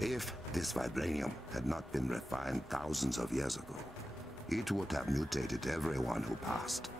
If this vibranium had not been refined thousands of years ago, it would have mutated everyone who passed.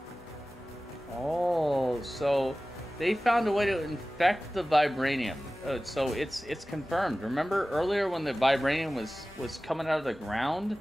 Oh, so they found a way to infect the vibranium. Uh, so it's it's confirmed. Remember earlier when the vibranium was was coming out of the ground?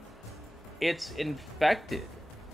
It's infected.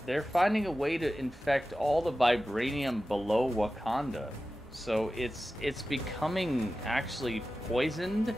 They're finding a way to infect all the vibranium below Wakanda. So it's it's becoming actually poisoned,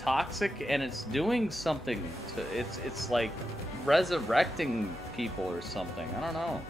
toxic, and it's doing something to it's it's like resurrecting people or something. I don't know.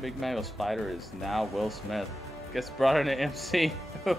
Big Mango Spider is now Will Smith. Gets brought into MC.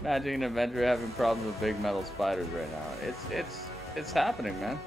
Imagine an Avenger having problems with big metal spiders right now. It's it's it's happening, man.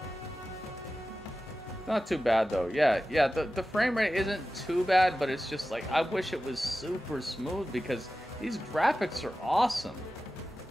Not too bad though. Yeah, yeah. The the frame rate isn't too bad, but it's just like I wish it was super smooth because these graphics are awesome.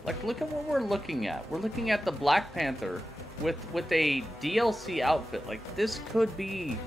Like look at what we're looking at. We're looking at the Black Panther with with a DLC outfit. Like this could be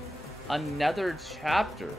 another chapter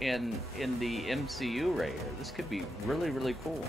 in in the MCU right here. This could be really really cool.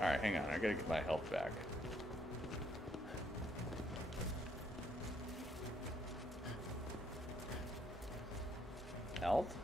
All right, hang on. I gotta get my health back. Health?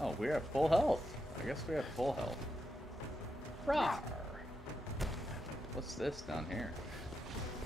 Oh, we're at full health. I guess we have full health. Rawr. What's this down here?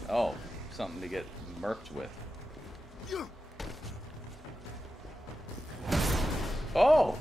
Oh, something to get murked with. Oh!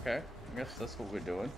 Okay, I guess that's what we're doing.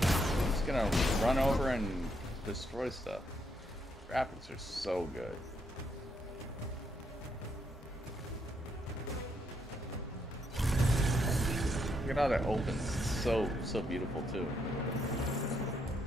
Just gonna run over and destroy stuff. Graphics are so good. Look at how that opens. So, so beautiful too.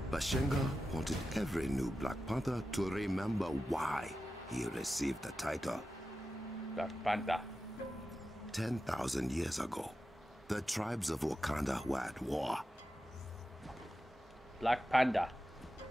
Bashenga wanted every new Black Panther to remember why he received the title. Black Panther. 10,000 years ago, the tribes of Wakanda were at war. Black Panda.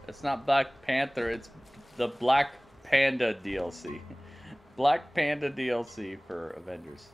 It's not Black Panther, it's the Black Panda DLC. Black Panda DLC for Avengers.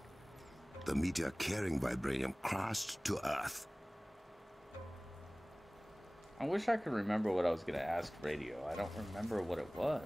The meteor carrying vibranium crashed to Earth. I wish I could remember what I was gonna ask Radio. I don't remember what it was.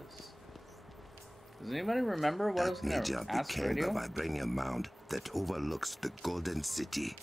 Does anybody remember what I was That gonna meteor ask became Radio? the vibranium mound that overlooks the Golden City.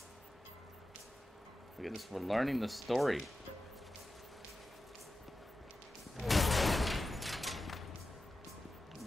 Look at this, we're learning the story.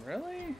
Really?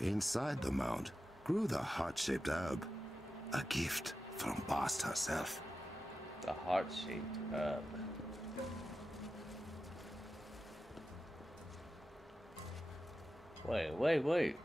Inside the mound grew the heart-shaped herb, a gift from Bast herself. The heart-shaped herb. Wait, wait, wait.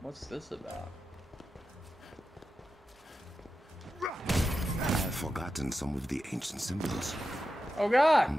What's this about? I have forgotten some of the ancient symbols. Oh god!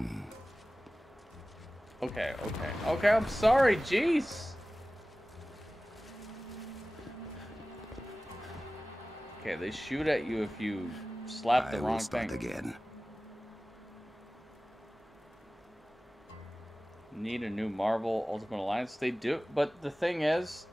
Okay, okay. Okay, I'm sorry, jeez! Okay, they shoot at you if you slap the I wrong will start thing. again. need a new Marvel Ultimate Alliance. They do, but the thing is,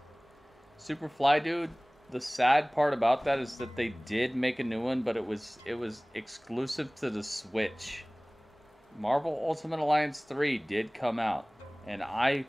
Superfly dude, the sad part about that is that they did make a new one, but it was it was exclusive to the Switch. Marvel Ultimate Alliance 3 did come out, and I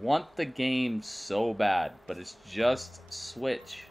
want the game so bad, but it's just Switch.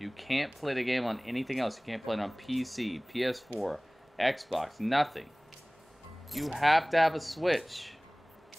You can't play the game on anything else. You can't play it on PC, PS4, Xbox, nothing. You have to have a Switch.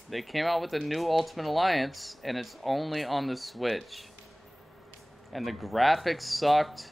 They came out with a new Ultimate Alliance, and it's only on the Switch. And the graphics sucked.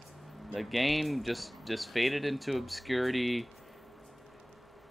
The game just just faded into obscurity.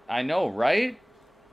I know, right?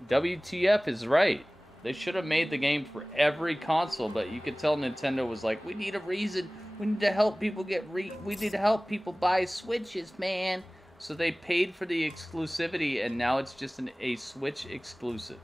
WTF is right. They should have made the game for every console, but you could tell Nintendo was like, "We need a reason. We need to help people get re. We need to help people buy Switches, man." So they paid for the exclusivity, and now it's just an, a Switch exclusive,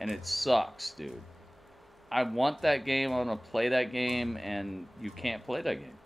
and it sucks, dude. I want that game. I want to play that game, and you can't play that game.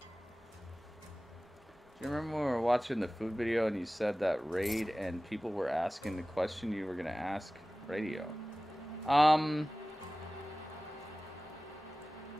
Do you remember when we were watching the food video and you said that raid and people were asking the question you were gonna ask radio? Um,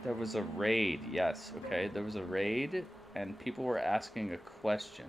there was a raid. Yes, okay. There was a raid, and people were asking a question.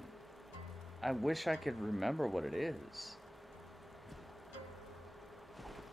I wish I could remember what it is.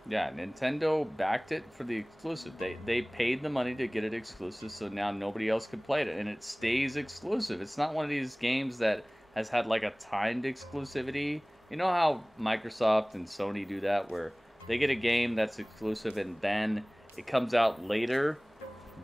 Yeah, Nintendo backed it for the exclusive. They they paid the money to get it exclusive, so now nobody else can play it, and it stays exclusive. It's not one of these games that has had like a timed exclusivity. You know how Microsoft and Sony do that, where they get a game that's exclusive and then it comes out later.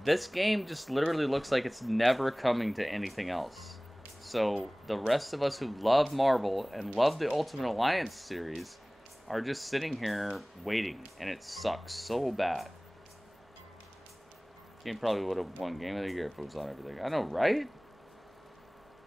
This game just literally looks like it's never coming to anything else. So the rest of us who love Marvel and love the Ultimate Alliance series are just sitting here waiting, and it sucks so bad. Game probably would have won Game of the Year if it was on everything. I know, right?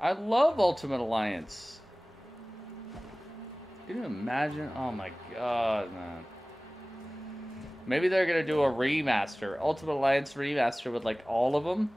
I love Ultimate Alliance. Can you imagine? Oh my god, man. Maybe they're gonna do a remaster, Ultimate Alliance remaster with like all of them,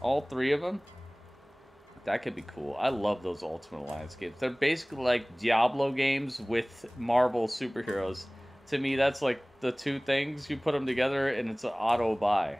all three of them. That could be cool. I love those Ultimate Alliance games. They're basically like Diablo games with Marvel superheroes. To me, that's like the two things. You put them together and it's an auto buy.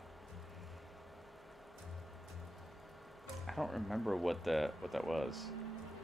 I don't remember what the what that was.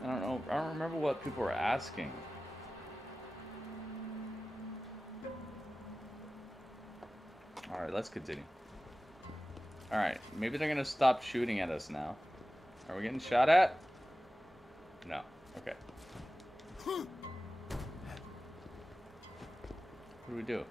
I don't know. I don't remember what people were asking. All right, let's continue. All right, maybe they're gonna stop shooting at us now. Are we getting shot at? No. Okay. What do we do?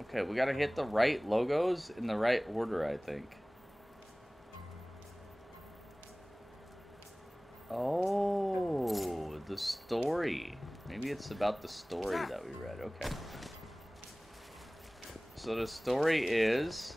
Okay, we gotta hit the right logos in the right order, I think. Oh, the story. Maybe it's about the story that we read. Okay. So the story is...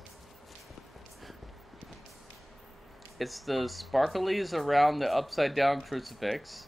It's the sparklies around the upside down crucifix.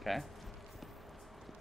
Okay.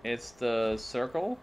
It's the circle.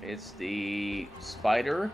It's the spider.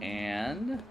And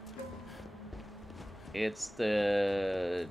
it's the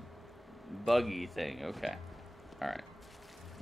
buggy thing. Okay. Alright.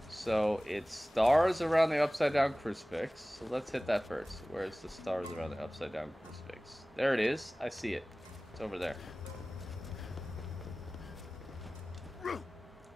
So it's stars around the upside down crucifix. So let's hit that first. Where's the stars around the upside down crucifix? There it is. I see it. It's over there.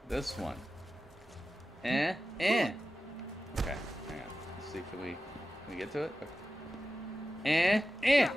This one. Eh? Eh. Okay. Hang on. Let's see. Can we, can we get to it? Okay. Eh? Eh.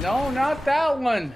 No, not that one.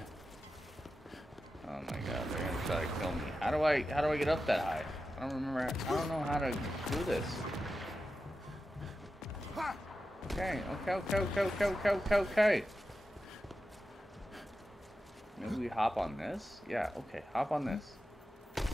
Oh my god, they're gonna try to kill me. How do I how do I get up that high? I don't remember I don't know how to do this. Okay, okay, okay, okay, okay, okay, okay, okay. Maybe we hop on this? Yeah, okay, hop on this.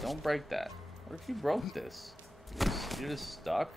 Don't break that. What if you broke this? You're just, you're just stuck?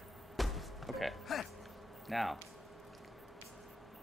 Okay. Now.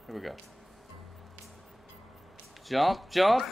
Here we go. Jump, jump!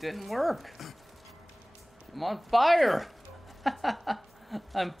Didn't work. I'm on fire. I'm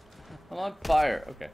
I'm on fire. Okay.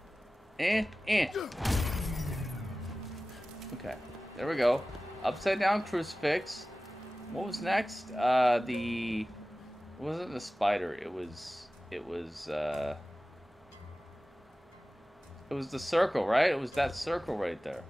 Eh, eh. Okay. There we go. Upside down crucifix. What was next? Uh, the it wasn't the spider. It was it was uh, it was the circle, right? It was that circle right there.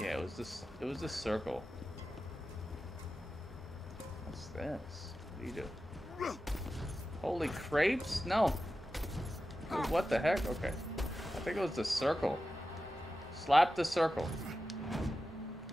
Yeah, it was this. It was this circle. What's this? What do you do? Holy crepes? No. What the heck? Okay. I think it was the circle. Slap the circle.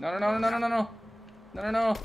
No, no, no, no, no, no, no. No, no, no.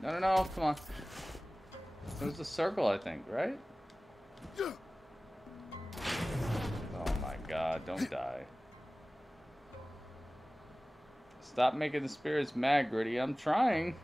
No, no, no. Come on. It was the circle, I think, right? Oh my god, don't die. Stop making the spirits mad, Gritty. I'm trying.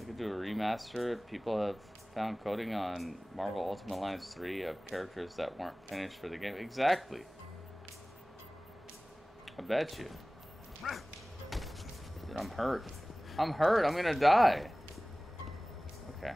I could do a remaster. People have found coding on Marvel Ultimate Alliance 3 of characters that weren't finished for the game. Exactly. I bet you. Dude, I'm hurt. I'm hurt. I'm gonna die. Okay.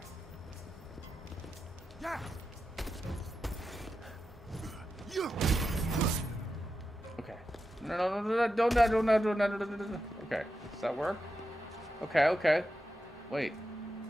Okay. No, no, no, no, no, die, don't die, don't die, don't die. Okay. Does that work? Okay, okay. Wait.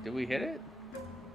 Did we hit it?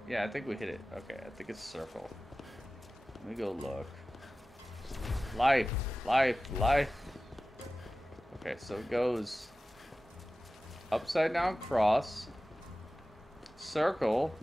Yeah, I think we hit it. Okay, I think it's circle. Let me go look. Life, life, life. Okay, so it goes upside down cross, circle,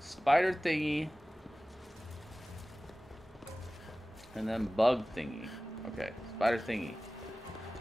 spider thingy, and then bug thingy. Okay, spider thingy.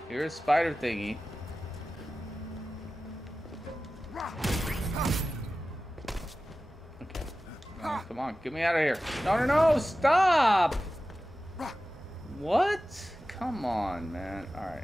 Here's spider thingy. Okay. No, come on, get me out of here. No, no, no, stop! What? Come on, man. Alright.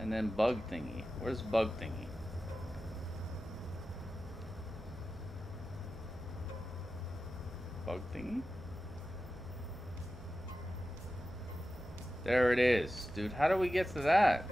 And then bug thingy. Where's bug thingy? Bug thingy? There it is. Dude, how do we get to that?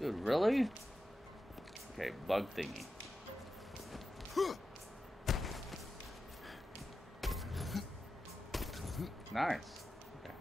Dude, really? Okay, bug thingy. Nice. Okay.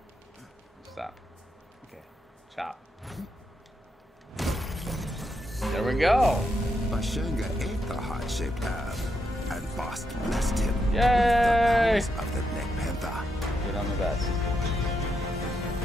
Stop. Okay. Chop. There we go. Bashanga ate the heart-shaped herb, and Bast blessed him Yay! the of the Neck Panther. Dude, I'm the best.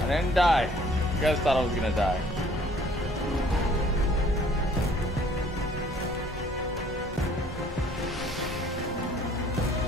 I didn't die. You guys thought I was gonna die.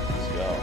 Let's go.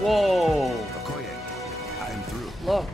Whoa! Okoye, I am through. Look.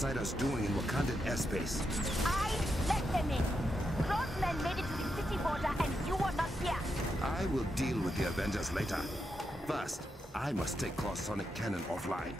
Outsiders doing in Wakandan airspace? I let them in. Klaue's men made it to the city border and you were not here. I will deal with the Avengers later. First, I must take Klaue's sonic cannon offline.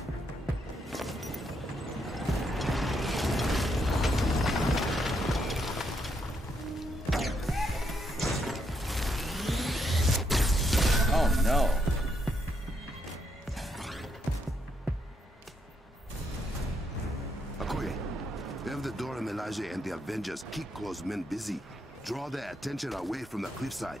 Have the Dora Milaje and the Avengers keep Klaue's men busy. Draw their attention away from the cliffside.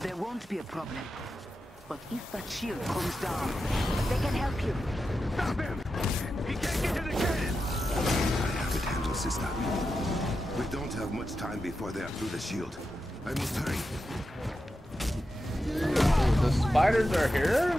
There won't be a problem. But if that shield comes down, they can help you. Stop him! He can't get to the cannon! I have it handled, sister. We don't have much time before they are through the shield. I must hurry. The spiders are here?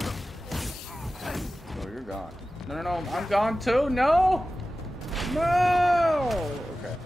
Oh, you're gone. No, no, no, I'm gone too. No! No! Okay.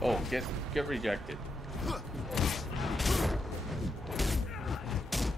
Oh, get get rejected.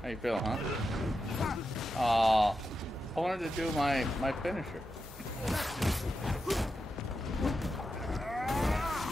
How you feel, huh? Aw, I wanted to do my my finisher.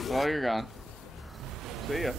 Well, you're gone. See ya.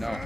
No.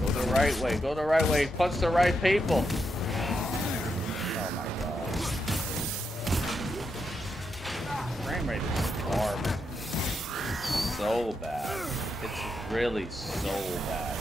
Go the right way. Go the right way. Punch the right people. Oh my god. Frame rate is horrible. So bad. Really so bad.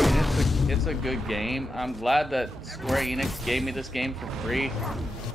It's a, it's a good game. I'm glad that Square Enix gave me this game for free,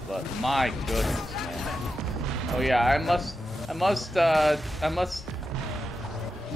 but my goodness, man. Oh yeah, I must, I must, uh, I must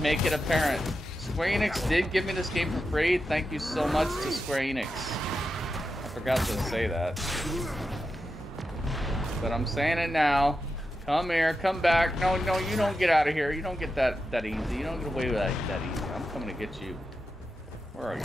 make it apparent. Square Enix did give me this game for free. Thank you so much to Square Enix. I forgot to say that. But I'm saying it now. Come here, come back. No, no, you don't get out of here. You don't get that that easy. You don't get away with that that easy. I'm coming to get you. Where are you?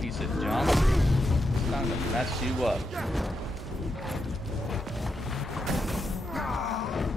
Piece of junk. It's time to mess you up.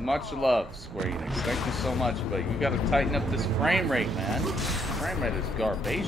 Much love, Square Enix. Thank you so much, but you gotta tighten up this frame rate, man. Frame rate is garbage.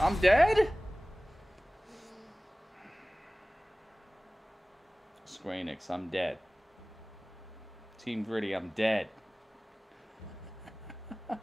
I'm dead? Square Enix, I'm dead. Team Gritty, I'm dead.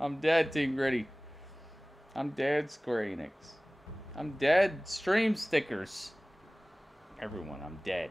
I'm dead, Team Gritty. I'm dead, Square Enix. I'm dead, stream stickers. Everyone, I'm dead.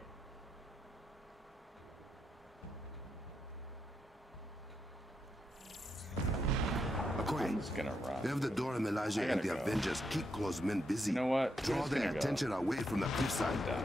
Okoye, I'm just gonna run. have the Dora Milaje I and the go. Avengers keep Klaue's men busy. You know what? Draw just their gonna go. attention away from the cliffside. Done.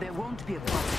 There won't be a problem.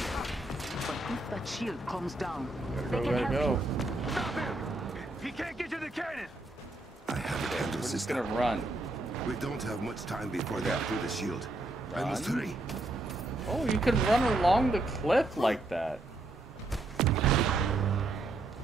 But if that shield comes down, Gotta go, gotta. Stop him! He can't get to the cannon! I have it handled, We're gonna run. We don't have much time before they are through the shield. I must hurry. Oh, you can run along the cliff like that.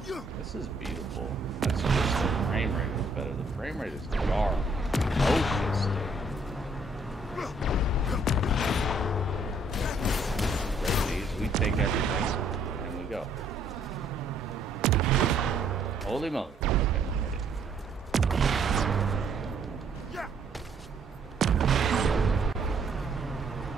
This is beautiful. That's just the frame rate is better. The frame rate is. Atrocious, dude. Oh, these, we take everything, and we go. Holy moly.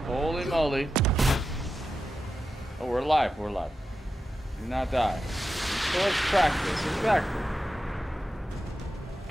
Holy moly. Oh, we're alive. We're alive. Do not die. So let's practice. Exactly.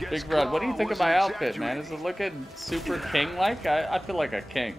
Big Red, what do you think of my outfit, man? Is it looking super king-like? I, I feel like a king.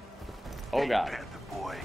Oh, Hey, God. Boy.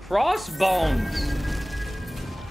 Crossbones!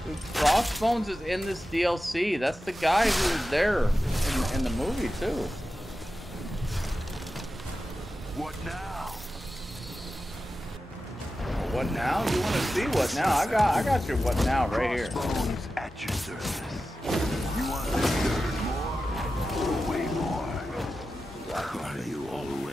Dude, Crossbones is in this DLC. That's the guy who was there in, in the movie, too. What now? What now? You want to see what now? I got I got your what now right here. Crossbones at your service.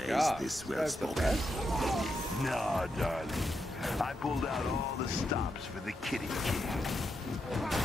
God, this this well guy's the spoken? best. Nah, darling. I pulled out all the stops for the Kitty King.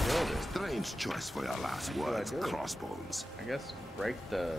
Killed. Strange choice for your last what I words, crossbones. I guess break the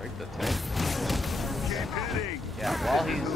break the tank. Keep hitting. Yeah, while he's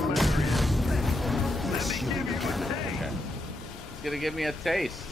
Let me give you a taste. okay. He's gonna give me a taste.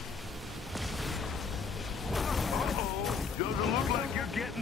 Uh-oh. Doesn't look like you're getting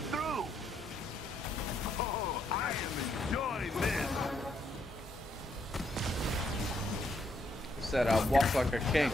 Said I walk like a king.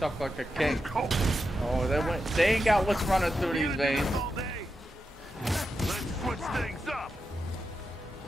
Talk like a king. Oh, they went they ain't got what's running through these veins. all day. Let's switch things up.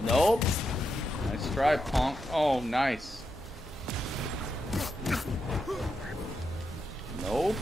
Nope. Nice try, punk. Oh, nice. Nope.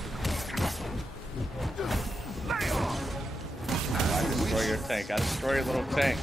I destroy your tank. I destroy your little tank.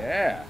Yeah.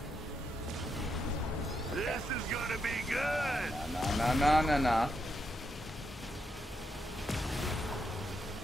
Be good. Nah, nah, nah, nah, nah.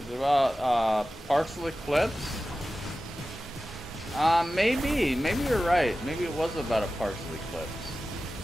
Is it about uh, partial eclipse? Uh, maybe. Maybe you're right. Maybe it was about a partial eclipse.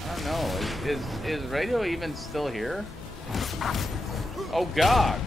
I don't know. Is, is, is radio even still here? Oh, God.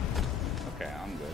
Okay, I'm good.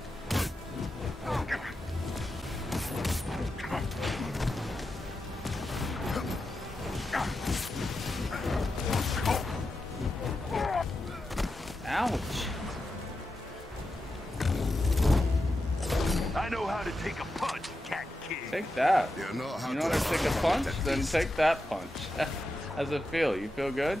Take that. You know how You know to how to take a punch? Then take that punch. How's it feel? You feel good?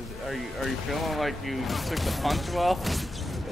Is, are you are you feeling like you took the punch well? Cause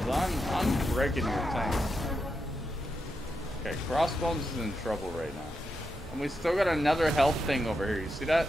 I'm I'm breaking your tank. Okay, Crossbones is in trouble right now. And we still got another health thing over here. You see that?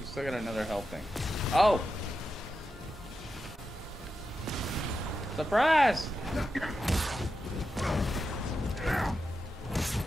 We still got another health thing. Oh! Surprise!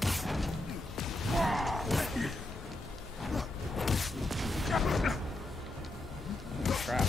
Crap.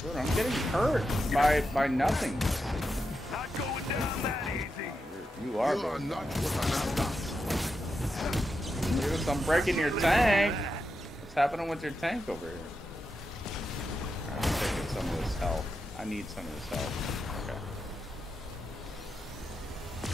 Dude, I'm getting hurt by by nothing. Not going down that easy. You are, You are not what I'm. Dude, I'm breaking your tank. What's happening with your tank over here? I'm taking some of this health. I need some of this health.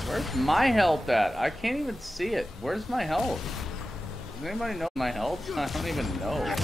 Where's my health at? I can't even see it. Where's my health? Does anybody know my health? I don't even know.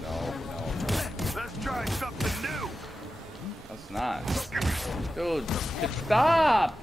No, no, Let's try something new. that's not. Dude, stop!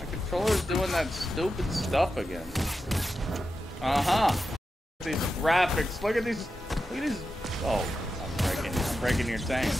My controller's doing that stupid stuff again. Uh-huh. These graphics. Look at these. Look at these. Oh, I'm breaking. I'm breaking your tank.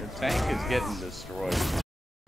Your tank is getting destroyed.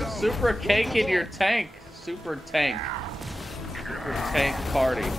Super cake in your tank. Super tank. Super tank party.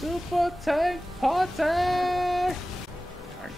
Super tank party. Alright,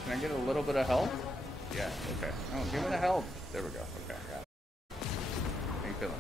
can I get a little bit of health? Yeah, okay. Oh, give me the health. There we go. Okay, got it. How you feeling?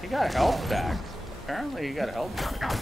He got health back. Apparently he got health back.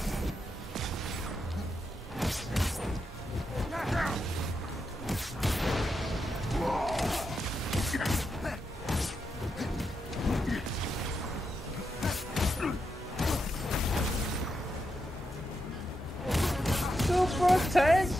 Super tank!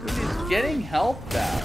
Dude, he's getting health back.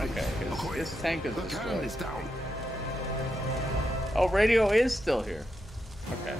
Okay, his, his tank is destroyed. is down. Oh, radio is still here. Okay.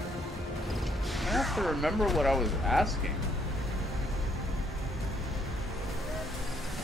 I have to remember what I was asking.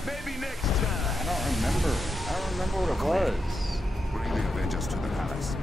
Maybe next time. I don't remember. I don't remember what it was. Bring the Avengers to the palace.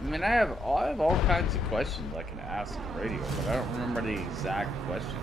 I mean, I have I have all kinds of questions I can ask radio, but I don't remember the exact question.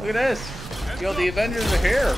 Look at this. Yo, the Avengers are here.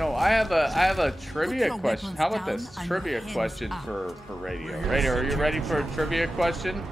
No, I have a I have a trivia question. How about this trivia question up. for for radio? Radio, are you ready for a trivia question?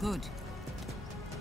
Good.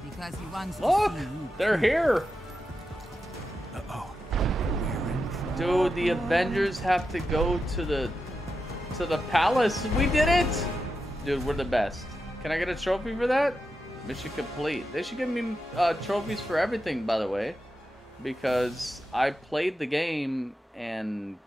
Because he wants Look, they're here. Uh-oh. Dude, the Avengers have to go to the to the palace. We did it! Dude, we're the best. Can I get a trophy for that? Mission complete. They should give me uh, trophies for everything, by the way, because I played the game and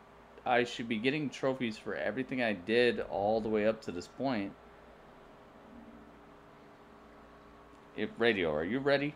I should be getting trophies for everything I did all the way up to this point. If radio, are you ready?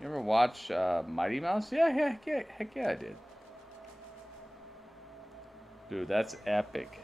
You ever watch uh, Mighty Mouse? Yeah, yeah, heck yeah, heck yeah, I did. Dude, that's epic.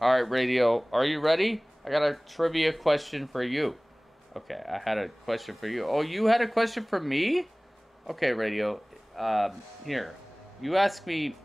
All right, radio, are you ready? I got a trivia question for you. Okay, I had a question for you. Oh, you had a question for me? Okay, radio. Um, here, you ask me.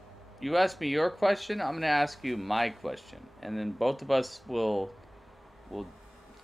You ask me your question. I'm gonna ask you my question, and then both of us will will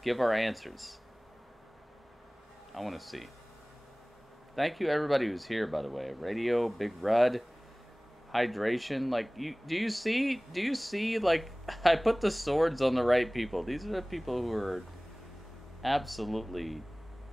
give our answers. I want to see. Thank you everybody who's here by the way. Radio, Big Rud, hydration. Like you do you see do you see like I put the swords on the right people. These are the people who are absolutely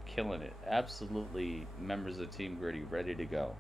killing it. Absolutely members of Team Gritty ready to go.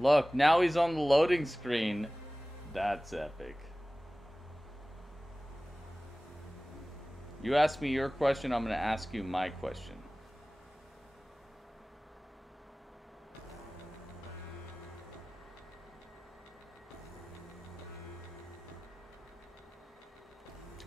Look, now he's on the loading screen. That's epic. You ask me your question, I'm going to ask you my question.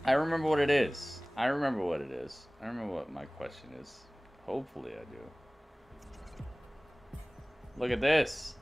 I remember what it is. I remember what it is. I remember what my question is. Hopefully I do. Look at this.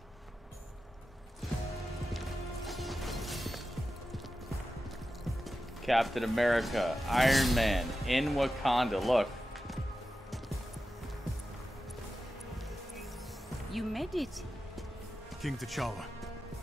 Captain America, Iron Man, in Wakanda. Look. You made it. King T'Challa,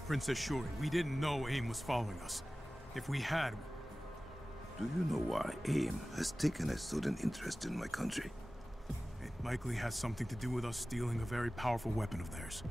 Princess Shuri, we didn't know AIM was following us. If we had... Do you know why AIM has taken a sudden interest in my country? It likely has something to do with us stealing a very powerful weapon of theirs.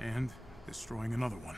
And destroying another one.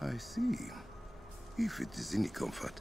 I see. If it is any comfort,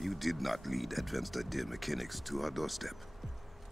you did not lead advanced idea mechanics to our doorstep.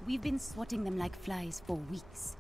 We've been swatting them like flies for weeks.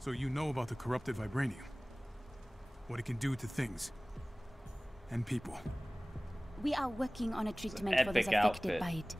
So you know about the corrupted vibranium. What it can do to things. And people. We are working on a treatment for those affected outfit. by it.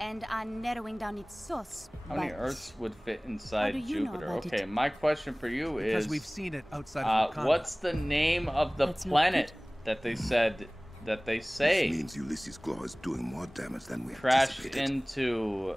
And are narrowing down its source. how many Earths would fit inside do you know Jupiter? about it? Okay, my question for you is Because we've seen it outside uh, of Wakanda. what's the name of the That's planet that they said that they say? This say means Ulysses Klaue is doing more damage than we crashed anticipated. into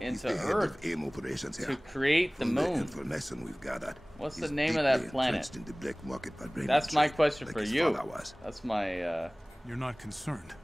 He's into the head Earth of AIM operations here. to create the From the moon? information we've gathered, What's the name of that planet? In the black market vibranium That's my question like for you. father was. That's my uh, You're not concerned.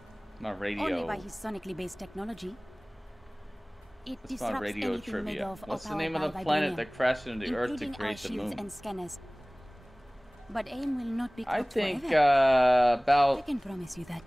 my radio. only radio. by his sonically based technology. It That's my disrupts radio anything made trivia. of What's the name of the by planet vibranium, that crashed into the Earth to create the moon? and scanners. But AIM will not be I think forever. uh, I can promise you that.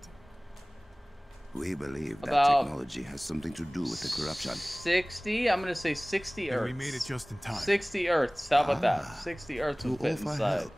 We believe that technology has something to do with the corruption. 60. I'm gonna say 60 And Earths. we made it just in time. 60 Earths. How about that? Ah, 60 Earths To would fit inside. help.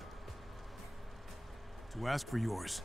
To ask for yours.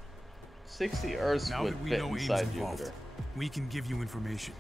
60 Earths Now would that we fit know AIM's inside involved, Jupiter. we can give you information.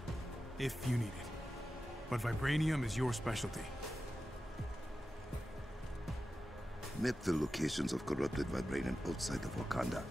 If you need it. But vibranium is your specialty. Map the locations of corrupted vibranium outside of Wakanda.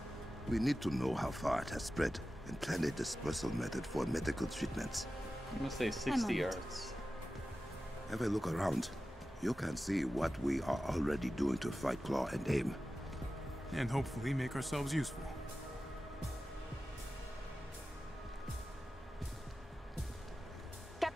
We need to know how far it has spread and plan a dispersal method for medical treatments. I'm gonna say 60 yards. Have a look around. You can see what we are already doing to fight Klaue and AIM. And hopefully make ourselves useful.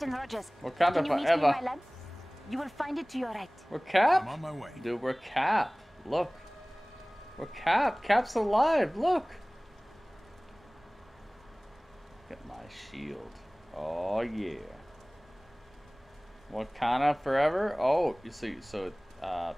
Captain Rogers, Wakanda can you meet me in forever. my lab? You will find it to your right. We're Cap? I'm on my way. Dude, we're Cap. Look. We're Cap. Cap's alive. Look. Look at my shield. Oh, yeah. Wakanda forever? Oh, you see, so, uh,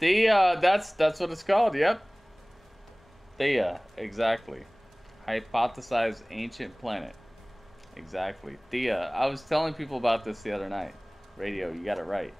Theia, that's, that's what it's called, yep. Theia, exactly. Hypothesized ancient planet. Exactly. Theia, I was telling people about this the other night. Radio, you got it right.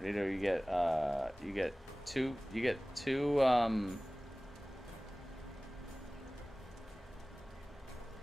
Radio, you get, uh, you get two, you get two, um,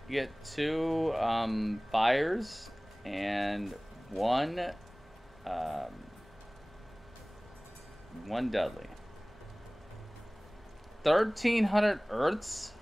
you get two, um, buyers and one, um, one Dudley. 1300 Earths?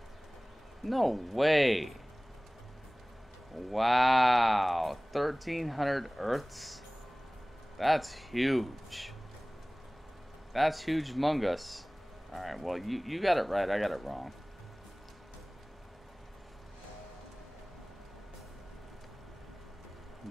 No way. Wow. 1300 Earths? That's huge. That's huge among us. Alright, well, you, you got it right. I got it wrong.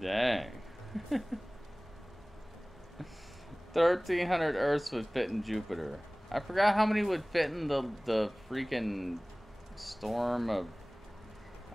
Dang. 1300 Earths would fit in Jupiter. I forgot how many would fit in the the freaking storm of.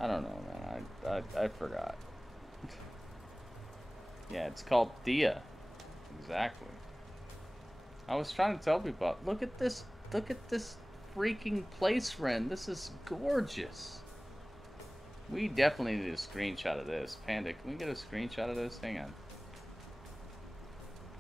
I don't know, man. I I, I forgot. yeah, it's called Theia. Exactly. I was trying to tell people. Look at this. Look at this freaking place, Ren. This is gorgeous. We definitely need a screenshot of this. Panda, can we get a screenshot of this? Hang on.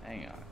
Hang on.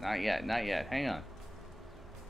Not yet, not yet. Hang on.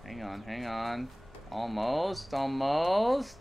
Hang on, hang on. Almost, almost.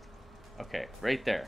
Okay, right there.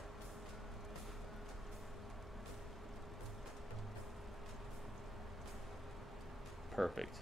Perfect.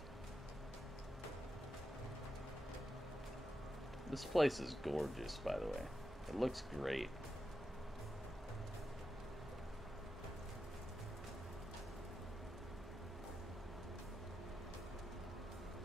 This place is gorgeous, by the way. It looks great.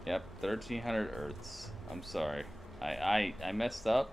Yep, 1300 Earths. I'm sorry. I, I, I messed up.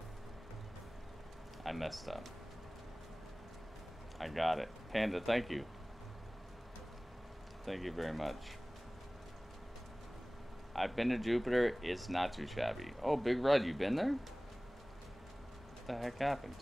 I messed up. I got it. Panda, thank you. Thank you very much. I've been to Jupiter. It's not too shabby. Oh, Big Rud, you been there? What the heck happened?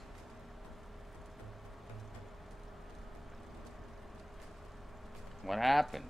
What happened?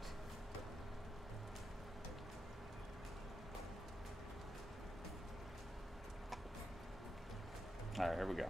All right, here we go.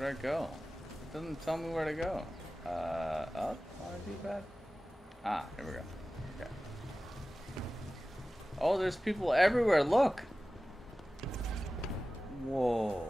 Where'd I go? It doesn't tell me where to go. Uh, up on a D-pad? Ah, here we go. Okay. Oh, there's people everywhere. Look. Whoa.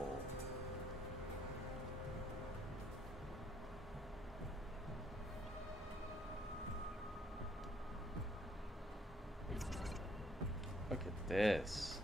Look at this.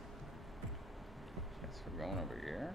Guess we're going over here.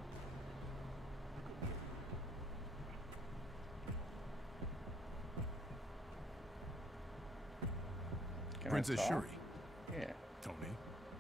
Princess talk? Shuri. Yeah. Tony.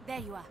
There you are.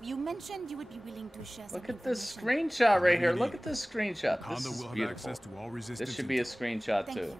You mentioned you would be willing to share Look at this screenshot right do here. Look at this screenshot. Wakanda This is will have beautiful. access to all resistance. This should be a screenshot Thank too. you.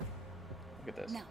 Look at this. Now,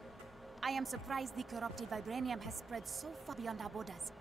I am surprised the corrupted vibranium has spread so far beyond our borders.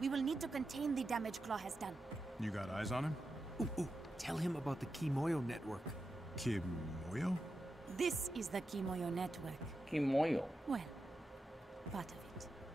We will need to contain the damage Klaue has done. You got eyes on him? Ooh, ooh. Tell him about the Kimoyo network. Kimoyo? This is the Kimoyo network. Kimoyo. Well, part of it.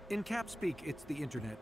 In cap speak, it's the internet,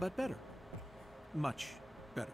but better. Much better.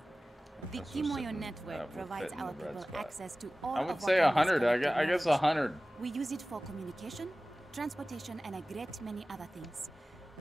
The That's Kimoyo sitting, uh, network provides our people spot. access to all I would of say a hundred. I, gue- collective I guess a hundred. We use it for communication, transportation, and a great many other things.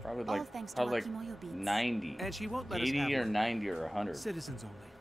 Probably All like thanks to probably our like ninety. And she won't let 80 have or one. 90 or 100. Citizens only.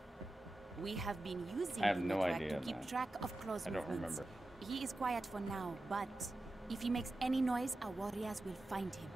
We have been using I have the no network idea, to keep man. track of Klaue's I don't movements. remember. He is quiet for now, but if he makes any noise, our warriors will find him.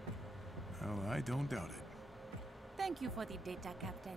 Well, I don't doubt it. Thank you for the data, Captain.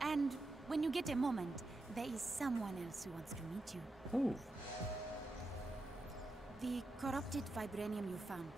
And when you get a moment, there is someone else who wants to meet you. Ooh. The corrupted vibranium you found.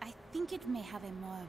I think it may have a more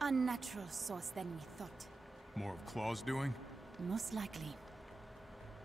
unnatural source than we thought. More of Klaue's doing? Most likely.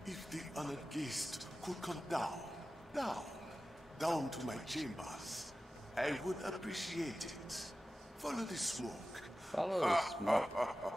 If the honored guest could come down, down, down to my chambers, I would appreciate it. Follow the smoke. Follow the smoke. Ah, ah,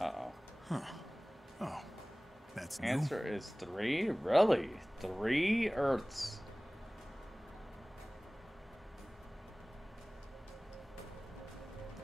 ah, Uh-oh. Huh. Oh, that's new. Answer is three? Really? Three Earths.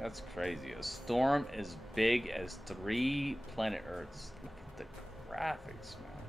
That's crazy. A storm as big as three planet Earths. Look at the graphics, man.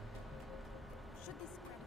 Should this spread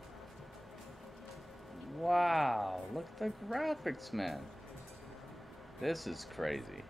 Wow, look at the graphics, man. This is crazy.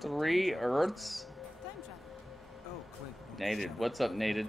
Three Earths? Nated. What's up, Nated?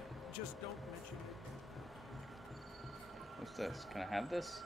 What's this? Can I have this?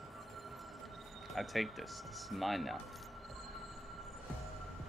I take this. This is mine now.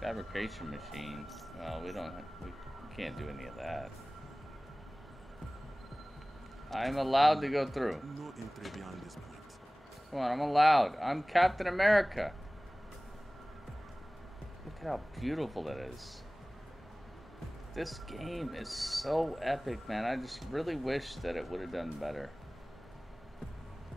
Fabrication machine. Well, we don't. We can't do any of that. I'm allowed to go through. No entry beyond this point. Come on, I'm allowed. I'm Captain America. Look at how beautiful that is. This game is so epic, man. I just really wish that it would have done better.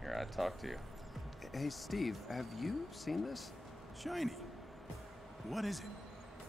Here, I talk to you. Hey, Steve, have you seen this? Shiny. What is it?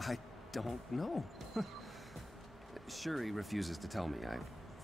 I don't know. Shuri refuses to tell me. I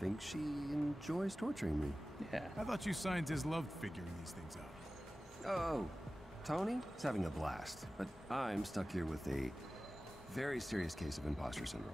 think she enjoys torturing me. Yeah. I thought you scientists loved figuring these things out. Oh, Tony is having a blast, but I'm stuck here with a very serious case of imposter syndrome.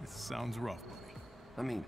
This sounds rough, buddy. I mean,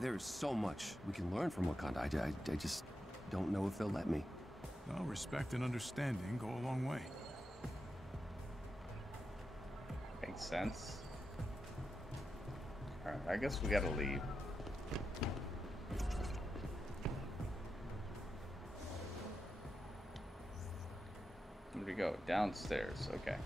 there's so much we can learn from Wakanda. I, I, I just don't know if they'll let me. Well, respect and understanding go a long way. Makes sense. Alright, I guess we gotta leave. Where'd we go? Downstairs. Okay.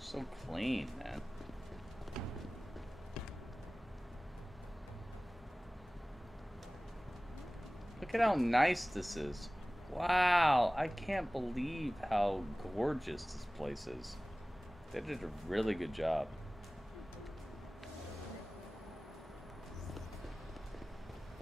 So clean, man. Look at how nice this is. Wow, I can't believe how gorgeous this place is. They did a really good job.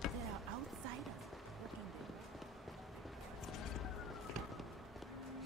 There are outsiders.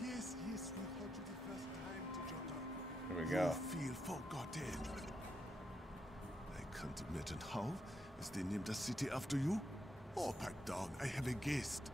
Yes, yes, we heard you the first time. go. You feel forgotten. I can't imagine how. Is they named a city after you? Oh, pardon, I have a guest.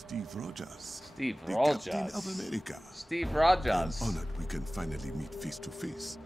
Steve Rogers. Steve the Rogers. Captain of America. Steve Rogers. I'm honored we can finally meet face to face.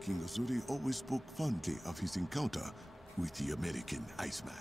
King Azzuri always spoke fondly of his encounter with the American Iceman.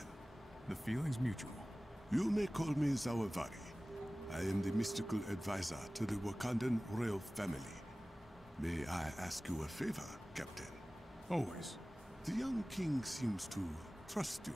The feeling's mutual. You may call me Zawavari. I am the mystical advisor to the Wakandan royal family. May I ask you a favor, Captain? Always. The young king seems to trust you.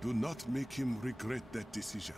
Do not make him regret that decision.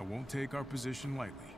I won't take our position lightly.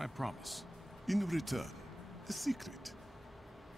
I promise. In return, a secret.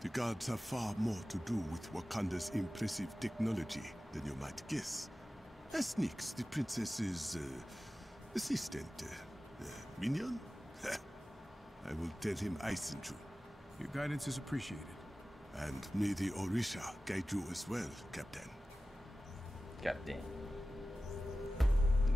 The gods have far more to do with Wakanda's impressive technology than you might guess. As Nix, the princess's uh, assistant, uh, uh, minion? I will tell him I sent you. Your guidance is appreciated. And may the Orisha guide you as well, Captain. Captain.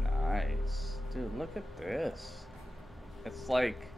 Nice. Dude, look at this. It's like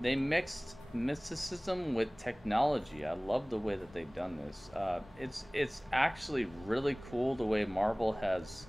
they mixed mysticism with technology. I love the way that they've done this. Uh, it's it's actually really cool the way Marvel has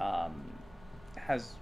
um, has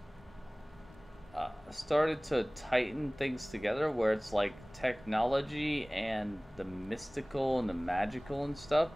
uh, started to tighten things together, where it's like technology and the mystical and the magical and stuff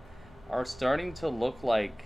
are starting to look like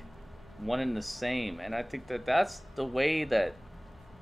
one and the same. And I think that that's the way that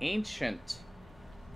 ancient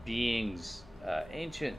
beings, uh, ancient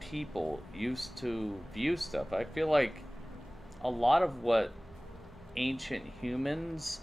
people used to view stuff. I feel like a lot of what ancient humans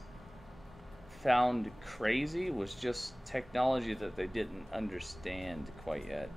found crazy was just technology that they didn't understand quite yet.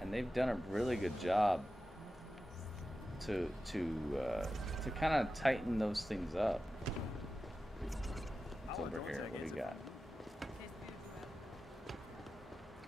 And they've done a really good job to to uh, to kind of tighten those things up. What's over here? What do we got?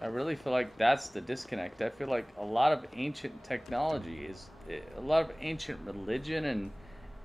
I really feel like that's the disconnect. I feel like a lot of ancient technology is a lot of ancient religion and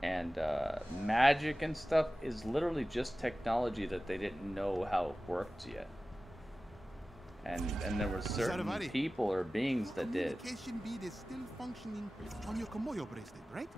and uh, magic and stuff is literally just technology that they didn't know how it worked yet. And and there were certain people or beings that did. Communication bead is still functioning on your Kimoyo bracelet, right?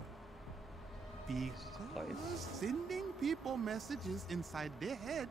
Because sending people messages inside their head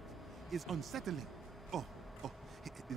is unsettling.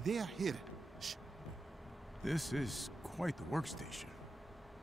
They are here. Shh. This is quite the workstation.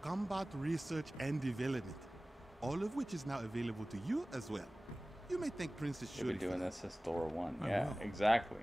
Combat research and development, all of which is now available to you as well. You may thank Princess They've been Shuri. doing this since Thor one. I Yeah, know. exactly.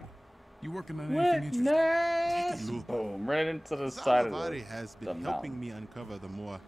You working on anything interesting? Witness! look. Boom! Right into the side of the, Zawavari has the been mountain. helping me uncover the more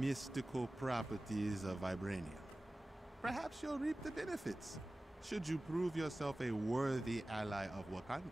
mystical properties of vibranium. Perhaps you'll reap the benefits, should you prove yourself a worthy ally of Wakanda.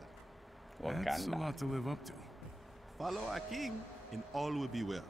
That's a lot to live up to. Follow our king, and all will be well.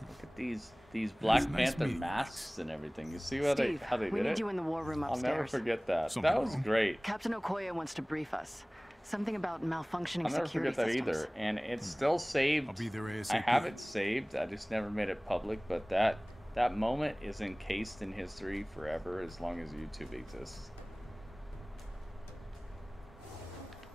Look at these these Black Nice Panther meeting, masks and everything. You see how they Steve, how they we did need it? you in the war room upstairs. I'll never forget that. Something that was wrong? great. Captain Okoye wants to brief us. Something about malfunctioning I'll never security forget that systems. either. And it's hmm. still saved. I'll be there ASAP. I have it saved. I just never made it public. But that that moment is encased in history forever, as long as YouTube exists.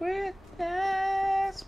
Witness!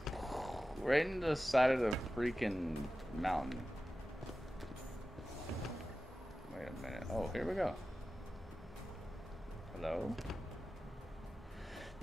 Right into the side of the freaking mountain. Wait a minute. Oh, here we go. Hello?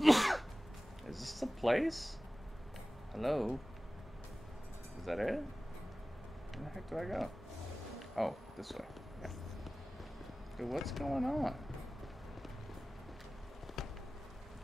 Is this the place? Hello? Is that it? Where the heck do I go? Oh, this way. Dude, what's going on?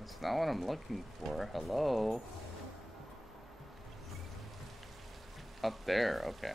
That's not what I'm looking for. Hello? Up there, okay.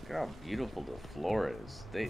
Look how beautiful the floor is. They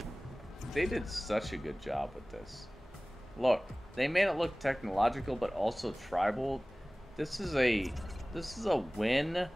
they did such a good job with this. Look, they made it look technological but also tribal. This is a this is a win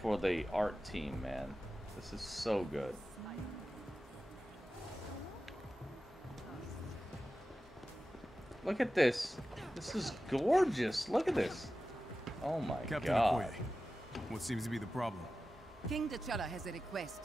for the art team, man. This is so good. Look at this. This is gorgeous. Look at this. Oh my Captain god. Okoye, what seems to be the problem? King T'Challa has a request.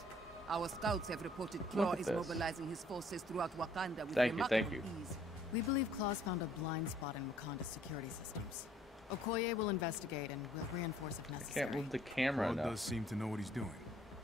Our scouts have reported Look Klaue is this. mobilizing his forces throughout Wakanda with Thank you, thank remarkable you. ease. We believe Klaue's found a blind spot in Wakanda's security systems. Okoye will investigate and will reinforce if necessary. I necessary. can't move the camera Klaue enough. does seem to know what he's doing.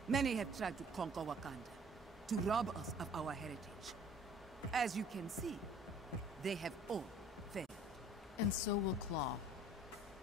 Many have tried to conquer Wakanda, to rob us of our heritage. As you can see, they have all failed. And so will Klaue.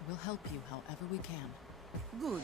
We'll help you however we can. Good.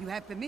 You have permission